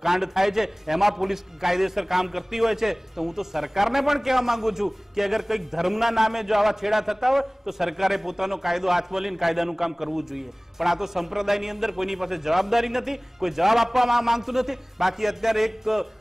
કાંડ થાય છે, એમાં પોલીસ કાયદેસર કામ કરતી હોય છે, તો હું તો સરકારને પણ કહેવા માંગુ છું કે અગર કંઈક ધર્મના નામે જો આવા છેડા થતા હોય, તો સરકારે પોતાનો કાયદો હાથમાં લઈને કાયદાનું કામ કરવું જોઈએ. પણ આ તો સંપ્રદાયની અંદર કોઈની પાસે જવાબદારી નથી, કોઈ જવાબ આપવા માંગતું નથી. બાકી અત્યારે એક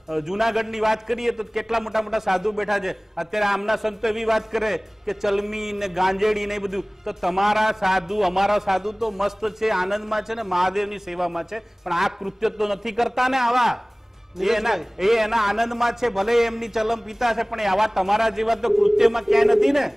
જુનાગઢની વાત કરીએ તો કેટલા મોટા મોટા સાધુ બેઠા છે. અત્યારે આમના સંતો એવી વાત કરે કે ચલમી ને ગાંજેડી ને એ બધું. તો તમારા સાધુ અમારા સાધુ તો મસ્ત છે આનંદમાં છે ને મહાદેવની સેવામાં છે. પણ આ કૃત્ય તો નથી કરતા ને આવા. એના એ એના આનંદમાં છે ભલે એમની ચલમ પિતા છે પણ આવા તમારા જેવા તો કૃત્યમાં ક્યાંય નથી ને?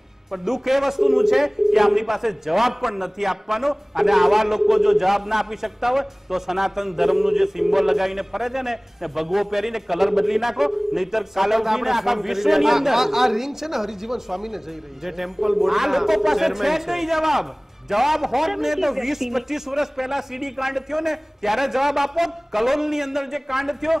પણ દુઃખ એ વસ્તુનું છે કે આમની પાસે જવાબ પણ નથી આપવાનો અને આવા લોકો જો જવાબ ના આપી શકતા હોય તો સનાતન ધર્મનું જે સિમ્બોલ લગાવીને ફરે છે ને એ ભગવો પહેરીને કલર બદલી નાખો નહીતર કાલે ઉઠીને આખા વિશ્વની અંદર. આ રિંગ છે ને હરિજીવન સ્વામીને જઈ રહી છે. ટેમ્પલ આ લોકો પાસે છે બોર્ડ જ નહીં જવાબ. જવાબ હોત ને તો વીસ પચીસ વર્ષ પહેલા સીડી કાંડ થયો ને ત્યારે જવાબ આપો. કલોલની અંદર જે કાંડ થયો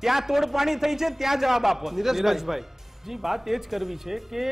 ત્યાં તોડ પાણી થઈ છે ત્યાં જવાબ આપો. નીરજભાઈ જી વાત એ જ કરવી છે કે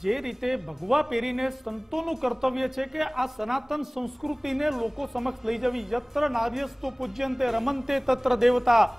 જે રીતે ભગવા પહેરીને સંતોનું કર્તવ્ય છે કે આ સનાતન સંસ્કૃતિને લોકો સમક્ષ લઈ જવી. યત્ર નાર્યસ્તુ પૂજ્યંતે, રમંતે તત્ર દેવતા.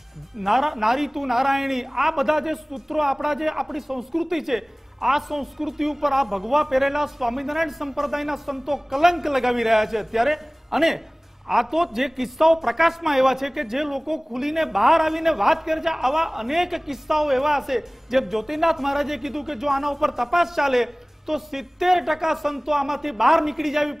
નારા- તું નારાયણી. આ બધા જે સૂત્રો આપણા જે આપણી સંસ્કૃતિ છે, આ સંસ્કૃતિ ઉપર આ ભગવા પહેરેલા સ્વામિનારાયણ સંપ્રદાયના સંતો કલંક લગાવી રહ્યા છે અત્યારે. અને આ તો જે કિસ્સાઓ પ્રકાશમાં એવા છે કે જે લોકો ખુલીને બહાર આવીને વાત કરે છે, આવા અનેક કિસ્સાઓ એવા હશે. જે જ્યોતિનાથ મહારાજે કીધું કે જો આના ઉપર તપાસ ચાલે, તો સિત્તેર ટકા સંતો આમાંથી બહાર નીકળી જાય એવી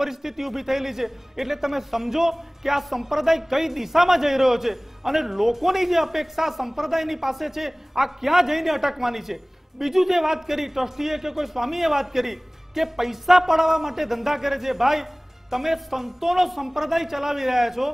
પરિસ્થિતિ ઊભી થયેલી છે. એટલે તમે સમજો કે આ સંપ્રદાય કઈ દિશામાં જઈ રહ્યો છે અને લોકોની જે અપેક્ષા સંપ્રદાયની પાસે છે, આ ક્યાં જઈને અટકવાની છે? બીજું જે વાત કરી, ટ્રસ્ટીએ કે કોઈ સ્વામીએ વાત કરી કે પૈસા પડાવવા માટે ધંધા કરે છે, ભાઈ તમે સંતોનો સંપ્રદાય ચલાવી રહ્યા છો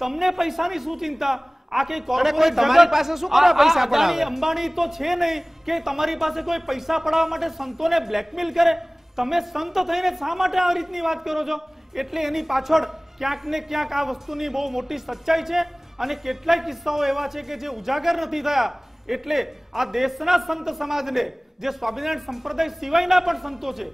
તમને પૈસાની શું ચિંતા? આ કઈ કોર્પોરેટ તમારી પાસે શું કરવા પૈસા પડાવે? અંબાણી તો છે નહીં કે તમારી પાસે કોઈ પૈસા પડાવવા માટે સંતોને બ્લેકમેલ કરે. તમે સંત થઈને શા માટે આ રીતની વાત કરો છો? એટલે એની પાછળ ક્યાંક ને ક્યાંક આ વસ્તુની બહુ મોટી સચ્ચાઈ છે અને કેટલાય કિસ્સાઓ એવા છે કે જે ઉજાગર નથી થયા. એટલે આ દેશના સંત સમાજને જે સ્વામિનારાયણ સંપ્રદાય સિવાયના પણ સંતો છે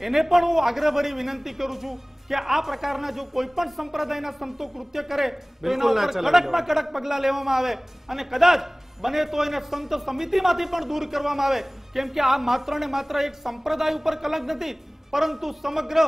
એને પણ હું આગ્રહભરી વિનંતી કરું છું કે આ પ્રકારના જો કોઈ પણ સંપ્રદાયના સંતો કૃત્ય કરે તો એના ઉપર કડકમાં કડક પગલા લેવામાં આવે. અને કદાચ બને તો એને સંત સમિતિમાંથી પણ દૂર કરવામાં આવે. કેમ કે આ માત્ર ને માત્ર એક સંપ્રદાય ઉપર કલંક નથી પરંતુ સમગ્ર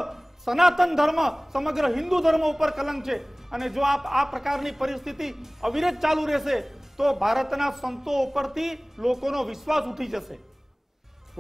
સનાતન ધર્મ સમગ્ર હિન્દુ ધર્મ ઉપર કલંક છે. અને જો આ આ પ્રકારની પરિસ્થિતિ અવિરત ચાલુ રહેશે તો ભારતના સંતો ઉપરથી લોકોનો વિશ્વાસ ઉઠી જશે.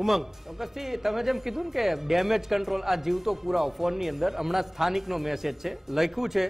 ઉમંગ. ચોક્કસથી તમે જેમ કીધું ને કે ડેમેજ કંટ્રોલ આ જીવતો પુરાવો ફોનની અંદર. હમણાં સ્થાનિકનો મેસેજ છે. લખ્યું છે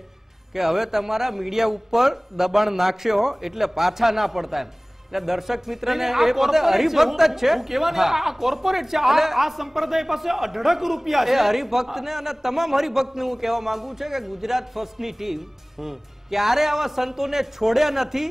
કે હવે તમારા મીડિયા ઉપર દબાણ નાખશે હો એટલે પાછા ના પડતા એમ. એટલે દર્શક મિત્રને એ પોતે હરિભક્ત જ છે. હું આ કોર્પોરેટ છે. આ આ સંપ્રદાય પાસે અઢળક રૂપિયા એ છે. હરિભક્તને અને તમામ હરિભક્તને હું કહેવા માંગુ છું કે ગુજરાત ફર્સ્ટની ટીમ ક્યારે આવા સંતોને છોડ્યા નથી?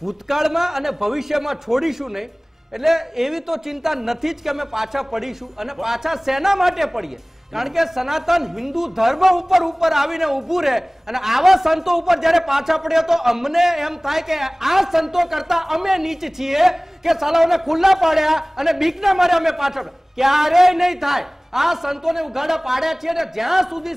ભૂતકાળમાં અને ભવિષ્યમાં છોડીશું નહીં. એટલે એવી તો ચિંતા નથી જ કે અમે પાછા પડીશું અને પાછા શેના માટે પડીએ. કારણ કે સનાતન હિન્દુ ધર્મ ઉપર ઉપર આવીને ઊભું રહે અને આવા સંતો ઉપર જ્યારે પાછા પડ્યો તો અમને એમ થાય કે આ સંતો કરતા અમે નીચ છીએ કે સલાઓને ખુલ્લા પાડ્યા અને બીકના મારે અમે પાછા ક્યારેય નહીં થાય. આ સંતોને ઉઘાડા પાડ્યા છે અને જ્યાં સુધી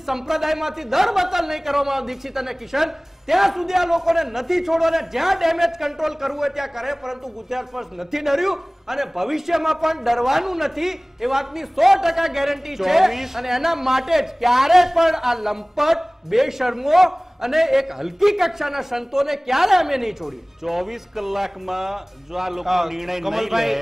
સંપ્રદાયમાંથી દર બતલ નહીં કરવામાં આવે દીક્ષિત અને કિશન ત્યાં સુધી આ લોકોને નથી છોડો અને જ્યાં ડેમેજ કંટ્રોલ કરવું હોય ત્યાં કરે પરંતુ ગુજરાત ફર્સ્ટ નથી ડર્યું અને ભવિષ્યમાં પણ ડરવાનું નથી એ વાતની સો ટકા ગેરંટી છે અને એના માટે જ ક્યારે પણ આ લંપટ બેશરમો અને એક હલકી કક્ષાના સંતોને ક્યારે અમે નહીં છોડીએ? ચોવીસ કલાકમાં જો આ લોકો નિર્ણય નહીં કમલભાઈ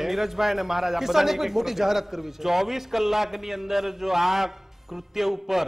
નીરજભાઈ અને મહારાજ આ કિસાને કોઈ મોટી જાહેરાત કરવી છે? ચોવીસ કલાકની અંદર જો આ કૃત્ય ઉપર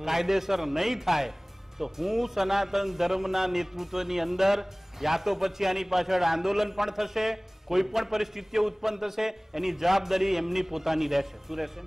કાયદેસર નહીં થાય તો હું સનાતન ધર્મના નેતૃત્વની અંદર યા તો પછી આની પાછળ આંદોલન પણ થશે કોઈ પણ પરિસ્થિતિઓ ઉત્પન્ન થશે એની જવાબદારી એમની પોતાની રહેશે. શું રહેશે?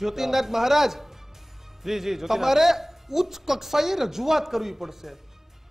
જ્યોતિનાથ મહારાજ જી જી તમારે ઉચ્ચ કક્ષાએ રજૂઆત કરવી પડશે.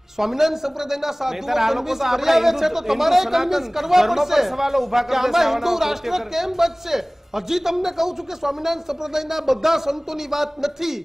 સ્વામિનારાયણ સંપ્રદાયના સાધુઓ નહીંતર આ લોકો convince તો કરી આપણા આવે છે તો તમારે હિન્દુ કરવા પડશે. સવાલો ઊભા કે આમાં હિન્દુ રાષ્ટ્ર કેમ બચશે? હજી તમને કહું છું કે સ્વામિનારાયણ સંપ્રદાયના બધા સંતોની વાત નથી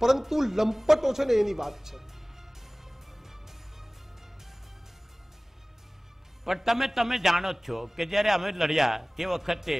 પરંતુ લંપટો છે ને એની વાત છે. પણ તમે તમે જાણો છો કે જ્યારે અમે લડ્યા તે વખતે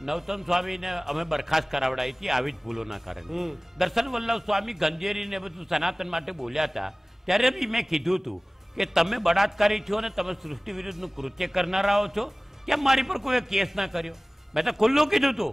નવતમ સ્વામીને અમે બરખાસ્ત કરાવડાવી હતી આવી જ ભૂલોના કારણે. દર્શન વલ્લભ સ્વામી ગંજેરીને બધું સનાતન માટે બોલ્યા હતા. ત્યારે બી મેં કીધું હતું કે તમે બળાત્કારી છો ને તમે સૃષ્ટિ વિરુદ્ધનું કૃત્ય કરનારાઓ છો કેમ મારી પર કોઈ કેસ ના કર્યો? મેં તો ખુલ્લું કીધું હતું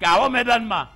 કે આવો મેદાનમાં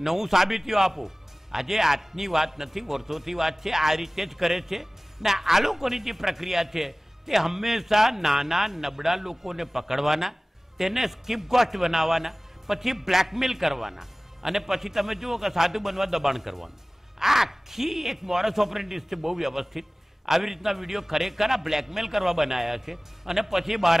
નવું સાબિતીઓ આપું. આજે આજની વાત નથી વર્ષોથી વાત છે આ રીતે જ કરે છે ને આ લોકોની જે પ્રક્રિયા છે તે હંમેશા નાના નબળા લોકોને પકડવાના તેને સ્કીપ ગોસ્ટ બનાવવાના, પછી બ્લેકમેલ કરવાના, અને પછી તમે જુઓ કે સાધુ બનવા દબાણ કરવાનું. આ આખી એક મોરસ ઓપરેટિવ છે બહુ વ્યવસ્થિત. આવી રીતના વીડિયો ખરેખર આ બ્લેકમેલ કરવા બનાવ્યા છે અને પછી બહાર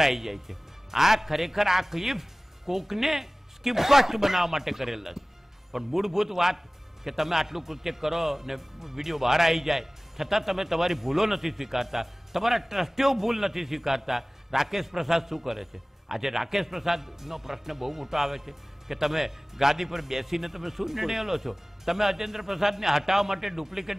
આવી જાય છે. આ ખરેખર આ ક્લિપ કોકને સ્કીપ ગોસ્ટ બનાવવા માટે કરેલા છે. પણ મૂળભૂત વાત કે તમે આટલું કૃત્ય કરો ને વીડિયો બહાર આવી જાય, છતાં તમે તમારી ભૂલો નથી સ્વીકારતા, તમારા ટ્રસ્ટીઓ ભૂલ નથી સ્વીકારતા. રાકેશ પ્રસાદ શું કરે છે? આજે રાકેશ પ્રસાદનો પ્રશ્ન બહુ મોટો આવે છે કે તમે ગાદી પર બેસીને તમે શું નિર્ણય લો છો? તમે અજેન્દ્ર પ્રસાદને હટાવવા માટે ડુપ્લિકેટ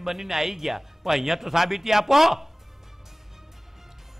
બનીને આવી ગયા પણ અહીંયા તો સાબિતી આપો!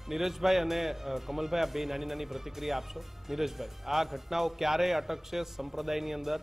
નીરજભાઈ અને કમલભાઈ આ બે નાની નાની પ્રતિક્રિયા આપશો? નીરજભાઈ આ ઘટનાઓ ક્યારે અટકશે સંપ્રદાયની અંદર?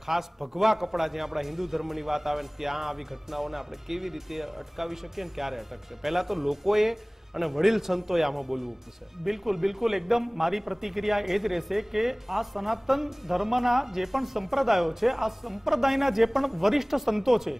ખાસ ભગવા કપડા જ્યાં આપણા હિન્દુ ધર્મની વાત આવે ને ત્યાં આવી ઘટનાઓને આપણે કેવી રીતે અટકાવી શકીએ ને ક્યારે અટકશે? પહેલા તો લોકોએ અને વડીલ સંતોએ આમાં બોલવું પડશે. બિલકુલ બિલકુલ. એકદમ મારી પ્રતિક્રિયા એ જ રહેશે કે આ સનાતન ધર્મના જે પણ સંપ્રદાયો છે, આ સંપ્રદાયના જે પણ વરિષ્ઠ સંતો છે,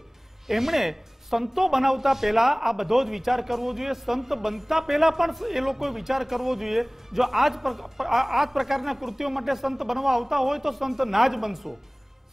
એમણે સંતો બનાવતા પહેલા આ બધો જ વિચાર કરવો જોઈએ. સંત બનતા પહેલા પણ એ લોકોએ વિચાર કરવો જોઈએ. જો આ જ આ જ પ્રકારના કૃત્યો માટે સંત બનવા આવતા હોય તો સંત ના જ બનશો.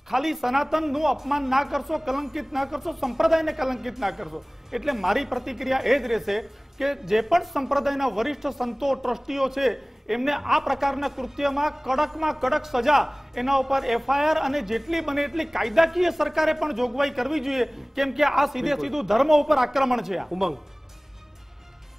ખાલી સનાતનનું અપમાન ના કરશો, કલંકિત ના કરશો, સંપ્રદાયને કલંકિત ના કરશો. એટલે મારી પ્રતિક્રિયા એ જ રહેશે કે જે પણ સંપ્રદાયના વરિષ્ઠ સંતો ટ્રસ્ટીઓ છે એમને આ પ્રકારના કૃત્યમાં કડકમાં કડક સજા એના ઉપર એફઆઈઆર અને જેટલી બને એટલી કાયદાકીય સરકારે પણ જોગવાઈ કરવી જોઈએ કેમ કે આ સીધે સીધું ધર્મ ઉપર આક્રમણ છે ઉમંગ.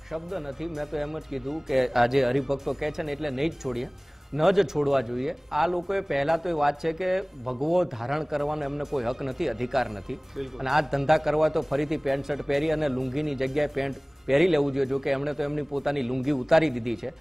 શબ્દ નથી મેં તો એમ જ કીધું કે આજે હરિભક્તો કહે છે ને એટલે નહીં જ છોડીએ ન જ છોડવા જોઈએ. આ લોકોએ પહેલા તો એ વાત છે કે ભગવો ધારણ કરવાનો એમને કોઈ હક નથી અધિકાર નથી. અને આ ધંધા કરવા તો ફરીથી પેન્ટ શર્ટ પહેરી અને લુંગીની જગ્યાએ પેન્ટ પહેરી લેવું જોઈએ. જો કે એમણે તો એમની પોતાની લુંગી ઉતારી દીધી છે.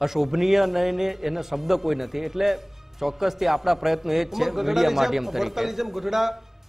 અશોભનીય અને એને- શબ્દ કોઈ નથી. એટલે ચોક્કસથી આપણા પ્રયત્નો એ જ છે મીડિયા માધ્યમ તરીકે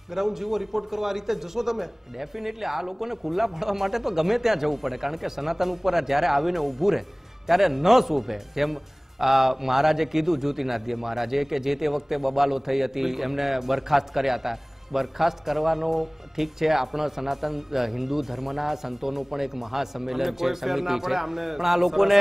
ગ્રાઉન્ડ જેવો રિપોર્ટ કરવા આ રીતે જશો તમે? ડેફિનેટલી આ લોકોને ખુલ્લા પડવા માટે તો ગમે ત્યાં જવું પડે. કારણ કે સનાતન ઉપર આ જ્યારે આવીને ઊભું રહે ત્યારે ન શોભે. જેમ આ મહારાજે કીધું જ્યોતિનાથજી મહારાજે કે જે તે વખતે બબાલો થઈ હતી એમને બરખાસ્ત કર્યા હતા. બરખાસ્ત કરવાનો ઠીક છે આપણા સનાતન હિન્દુ ધર્મના સંતોનું પણ એક મહાસંમેલન છે સમિતિ છે. પણ આ લોકોને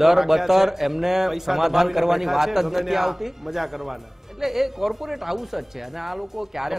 દર બતર એમને સમાધાન કરવાની વાત જ નથી આવતી. મજા કરવાના. એટલે એ કોર્પોરેટ હાઉસ જ છે અને આ લોકો ક્યારે.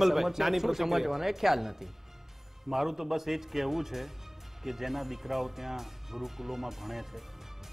સમજવાનો એ ખ્યાલ નથી. મારું તો બસ એ જ કહેવું છે કે જેના દીકરાઓ ત્યાં ગુરુકુલોમાં ભણે છે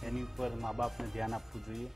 એની ઉપર મા બાપને ધ્યાન આપવું જોઈએ.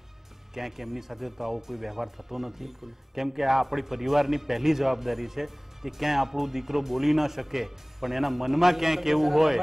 ક્યાંક એમની સાથે તો આવો કોઈ વ્યવહાર થતો નથી. કેમ કે આ આપણી પરિવારની પહેલી જવાબદારી છે કે ક્યાંય આપણું દીકરો બોલી ન શકે પણ એના મનમાં ક્યાંય કેવું હોય.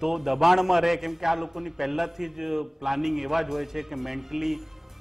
તો દબાણમાં રહે. કેમ કે આ લોકોની પહેલાથી જ પ્લાનિંગ એવા જ હોય છે કે મેન્ટલી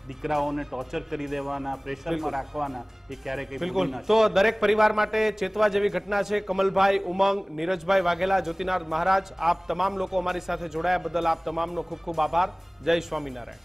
દીકરાઓને ટોર્ચર કરી દેવાના પ્રેશરમાં રાખવાના એ ક્યારેક બિલકુલ. તો દરેક પરિવાર માટે ચેતવા જેવી ઘટના છે. કમલભાઈ ઉમંગ નીરજભાઈ વાઘેલા જ્યોતિનાથ મહારાજ આપ તમામ લોકો અમારી સાથે જોડાયા બદલ આપ તમામનો ખૂબ ખૂબ આભાર. જય સ્વામિનારાયણ.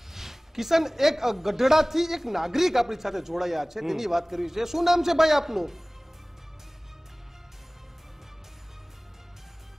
કિશન એક ગઢડાથી એક નાગરિક આપણી સાથે જોડાયા છે. તેની વાત કરવી છે. શું નામ છે ભાઈ આપનું?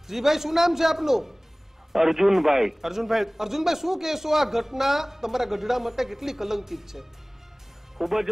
જી ભાઈ શું નામ છે આપનું? અર્જુનભાઈ. અર્જુનભાઈ અર્જુનભાઈ શું કહેશો આ ઘટના તમારા ગઢડા માટે કેટલી કલંકિત છે? ખૂબ જ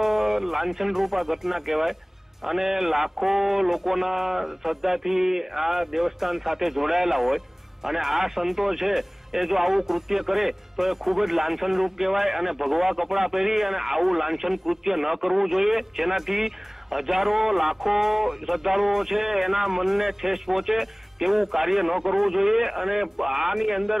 લાંછન રૂપ આ ઘટના કહેવાય અને લાખો લોકોના શ્રદ્ધાથી આ દેવસ્થાન સાથે જોડાયેલા હોય અને આ સંતો છે એ જો આવું કૃત્ય કરે તો એ ખૂબ જ લાંછન રૂપ કહેવાય અને ભગવા કપડાં પહેરી અને આવું લાંછન કૃત્ય ન કરવું જોઈએ. જેનાથી હજારો લાખો શ્રદ્ધાળુઓ છે એના મનને ઠેસ પહોંચે તેવું કાર્ય ન કરવું જોઈએ અને આની અંદર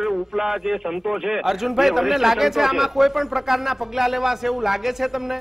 ઉપલા જે સંતો છે અર્જુનભાઈ તમને લાગે છે આમાં કોઈ પણ પ્રકારના પગલા લેવાશે એવું લાગે છે તમને?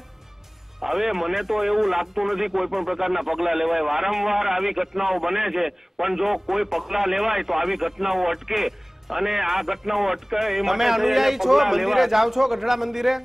હવે મને તો એવું લાગતું નથી કોઈ પણ પ્રકારના પગલા લેવાય. વારંવાર આવી ઘટનાઓ બને છે પણ જો કોઈ પગલા લેવાય તો આવી ઘટનાઓ અટકે. અને આ ઘટનાઓ અટકે એ તમે અનુયાયી છો મંદિરે. જાઓ છો ગઢડા મંદિરે?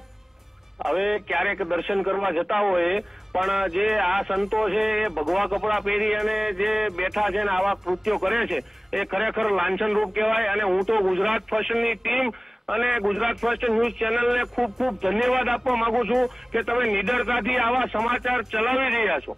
હવે ક્યારેક દર્શન કરવા જતા હોય પણ જે આ સંતો છે એ ભગવા કપડા પહેરી અને જે બેઠા છે ને આવા કૃત્યો કરે છે એ ખરેખર લાંછન રૂપ કહેવાય. અને હું તો ગુજરાત ફર્સ્ટની ટીમ અને ગુજરાત ફર્સ્ટ ન્યૂઝ ચેનલને ખૂબ ખૂબ ધન્યવાદ આપવા માંગુ છું કે તમે નિડરતાથી આવા સમાચાર ચલાવી રહ્યા છો.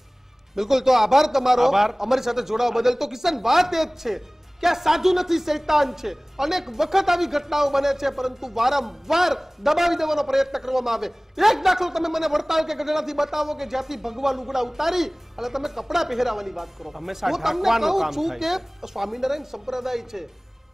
બિલકુલ તો આભાર તમારો. અમારી સાથે જોડાવા બદલ તો કિશન વાત એ જ છે. કે આ સાધુ નથી શૈતાન છે. અનેક વખત આવી ઘટનાઓ બને છે પરંતુ વારંવાર દબાવી દેવાનો પ્રયત્ન કરવામાં આવે. એક દાખલો તમે મને વડતાલ કે ગઢડાથી બતાવો કે જ્યાંથી ભગવા લુગડા ઉતારી અને તમે કપડા પહેરાવાની વાત કરો. હું તમને કહું છું કે સ્વામિનારાયણ સંપ્રદાય છે.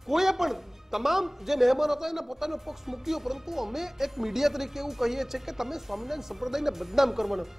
કોઈએ પણ તમામ જે મહેમાનો હતા એને પોતાનો પક્ષ મૂક્યો પરંતુ અમે એક મીડિયા તરીકે એવું કહીએ છીએ કે તમે સ્વામિનારાયણ સંપ્રદાયને બદનામ કરવાનું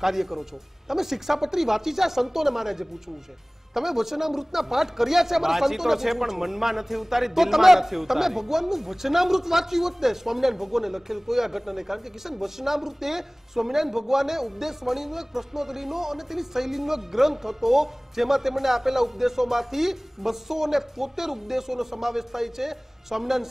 કાર્ય કરો છો. તમે શિક્ષાપત્રી વાંચી છે સંતોને મારે જે પૂછવું છે? તમે વચનામૃતના પાઠ કર્યા છે અમારા વાંચી છે પણ મનમાં નથી ઉતારી તમે દિલમાં નથી તમે ભગવાનનું વચનામૃત વાંચ્યું હોત ને સ્વામિનારાયણ ભગવાને લખેલું કોઈ આ ઘટના નહીં કારણ કે કિશન વચનામૃતે સ્વામિનારાયણ ભગવાને ઉપદેશ વાણીનો એક પ્રશ્નોત્તરીનો અને તેની શૈલીનો એક ગ્રંથ હતો જેમાં તેમણે આપેલા ઉપદેશોમાંથી બસો અને તોતેર ઉપદેશોનો સમાવેશ થાય છે. સ્વામિનારાયણ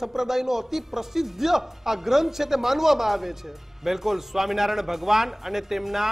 સંપ્રદાયનો અતિ પ્રસિદ્ધ આ ગ્રંથ છે તે માનવામાં આવે છે. બિલકુલ સ્વામિનારાયણ ભગવાન અને તેમના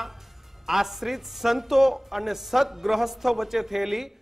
આશ્રિત સંતો અને સદગ્રહસ્થ વચ્ચે થયેલી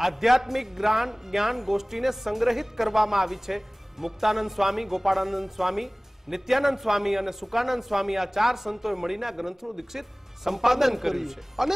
આધ્યાત્મિક જ્ઞાન જ્ઞાન ગોષ્ઠીને સંગ્રહિત કરવામાં આવી છે. મુક્તાનંદ સ્વામી, ગોપાળાનંદ સ્વામી, નિત્યાનંદ સ્વામી અને સુકાનંદ સ્વામી આ ચાર સંતોએ મળીને આ ગ્રંથનું દીક્ષિત સંપાદન કર્યું છે. અને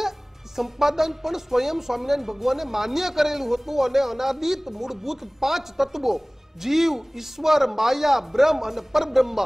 સંપાદન પણ સ્વયં સ્વામિનારાયણ ભગવાને માન્ય કરેલું હતું અને અનાદિત મૂળભૂત પાંચ તત્વો જીવ, ઈશ્વર, માયા, બ્રહ્મ અને પરબ્રહ્મ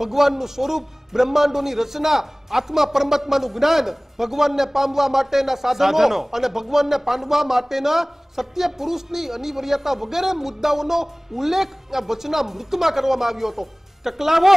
ભગવાનનું સ્વરૂપ બ્રહ્માંડોની રચના આત્મા પરમાત્માનું જ્ઞાન ભગવાનને પામવા માટેના સાધનો. અને ભગવાનને પામવા માટેના સત્ય પુરુષની અનિવાર્યતા વગેરે મુદ્દાઓનો ઉલ્લેખ આ વચનામૃતમાં કરવામાં આવ્યો હતો. ટકલાવો!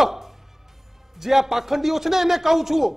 જે આ પાખંડીઓ છે ને એને કહું છું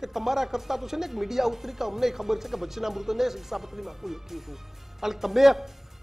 કે તમારા કરતા તો છે ને એક મીડિયા ઉતરી કે અમને ખબર છે કે વચનામૃતને શિક્ષાપત્રીમાં આખું લખ્યું હતું. અને તમે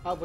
આ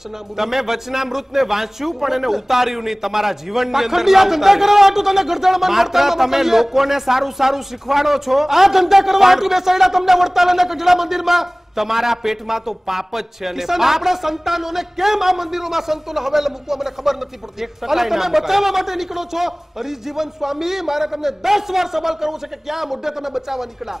વચનામૃત ને વાંચ્યું પણ એને ઉતાર્યું નહીં. તમારા જીવનની અંદર પાખંડી આ ના ધંધા ઉતાર્યું. કરવા હાટુ તને ગરદણમાં માત્ર વડતાલમાં તમે લોકોને સારું સારું શીખવાડો છો. આ ધંધા કરવા બેસાડ્યા તમને વડતાલ અને કજડા મંદિરમાં. તમારા પેટમાં તો પાપ જ છે અને આપણા સંતાનોને કેમ આ મંદિરોમાં સંતોને હવેલે મૂકવા મને ખબર નથી પડતી. અને તમે બચાવવા માટે નીકળો છો. હરિજીવન સ્વામી મારે તમને દસ વાર સવાલ કરવો છે કે ક્યાં મોઢે તમે બચાવવા નીકળ્યા?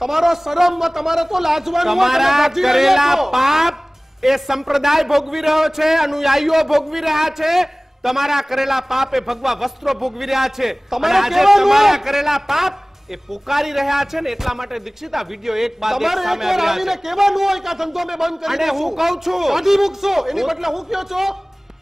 તમારો શરમમાં તમારે તો લાજવાનું તમારા કરેલા પાપ એ સંપ્રદાય ભોગવી રહ્યો છે અનુયાયીઓ ભોગવી રહ્યા છે તમારા કરેલા પાપ એ ભગવા વસ્ત્રો ભોગવી રહ્યા છે. તમારે કરેલા પાપ એ પોકારી રહ્યા છે ને એટલા માટે દીક્ષિત આ વીડિયો એક બાદ એક સામે આવી રહ્યા છે. હોય કે ધંધો મે બંધ કરી અને હું. કહું છું. કાઢી મૂકશો. એની બદલે હું કયો છો?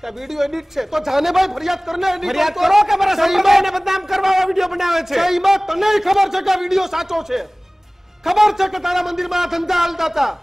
કે વીડિયો એડિટ છે. તો જાને ભાઈ ફરિયાદ કરને એની ફરિયાદ કરો કે મારા સંપ્રદાયને બદનામ કરવા વીડિયો બનાવે છે? સહીમાં તને ખબર છે કે વીડિયો સાચો છે? ખબર છે કે તારા મંદિરમાં આ ધંધા હાલતા હતા?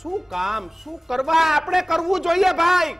શું કામ? શું કરવા? આપણે કરવું જોઈએ ભાઈ.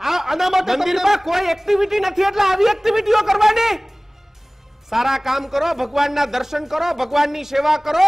આ અનામત મંદિરમાં કોઈ એક્ટિવિટી નથી એટલે આવી એક્ટિવિટીઓ કરવાની. સારા કામ કરો ભગવાનના દર્શન કરો ભગવાનની સેવા કરો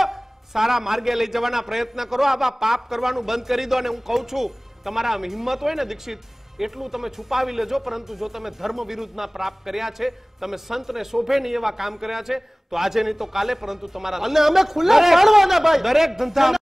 સારા માર્ગે લઈ જવાના પ્રયત્ન કરો આવા પાપ કરવાનું બંધ કરી દો અને હું કહું છું તમારા હિંમત હોય ને દીક્ષિત એટલું તમે છુપાવી લેજો પરંતુ જો તમે ધર્મ વિરુદ્ધના પ્રાપ્ત કર્યા છે તમે સંતને શોભે નહીં એવા કામ કર્યા છે તો આજે નહીં તો કાલે પરંતુ તમારા અને અમે ખુલ્લા પાડવાના ભાઈ. દરેક ધંધા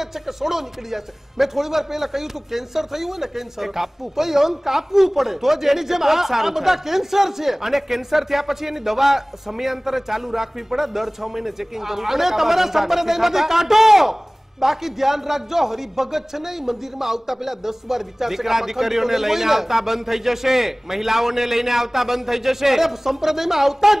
છે. કે સોડો નીકળી જશે. મેં થોડી વાર પહેલા કહ્યું હતું કેન્સર થયું હોય ને કેન્સર કાપવું તો એ અંગ કાપવું પડે. તો જ એની જેમ આ બધા કેન્સર છે. અને કેન્સર થયા પછી એની દવા સમયાંતરે ચાલુ રાખવી પડે. દર છ મહિને ચેકિંગ કરવું અને તમારા સંપ્રદાય સંપ્રદાયમાંથી કાઢો! બાકી ધ્યાન રાખજો હરિભગત છે ને મંદિરમાં આવતા પેલા દસ વાર દીકરા દીકરીઓને લઈને આવતા બંધ થઈ જશે મહિલાઓને લઈને આવતા બંધ થઈ જશે. સંપ્રદાયમાં આવતા જ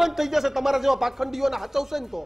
બંધ થઈ જશે તમારા જેવા પાખંડીઓને હાચવશે ને તો.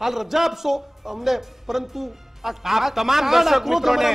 હાલ રજા આપશો અમને પરંતુ આપ તમામ દર્શક મિત્રોને.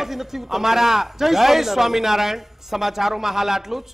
અમારા જય. સ્વામિનારાયણ. સમાચારોમાં હાલ આટલું જ.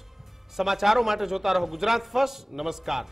સમાચારો માટે જોતા રહો ગુજરાત ફર્સ્ટ. નમસ્કાર.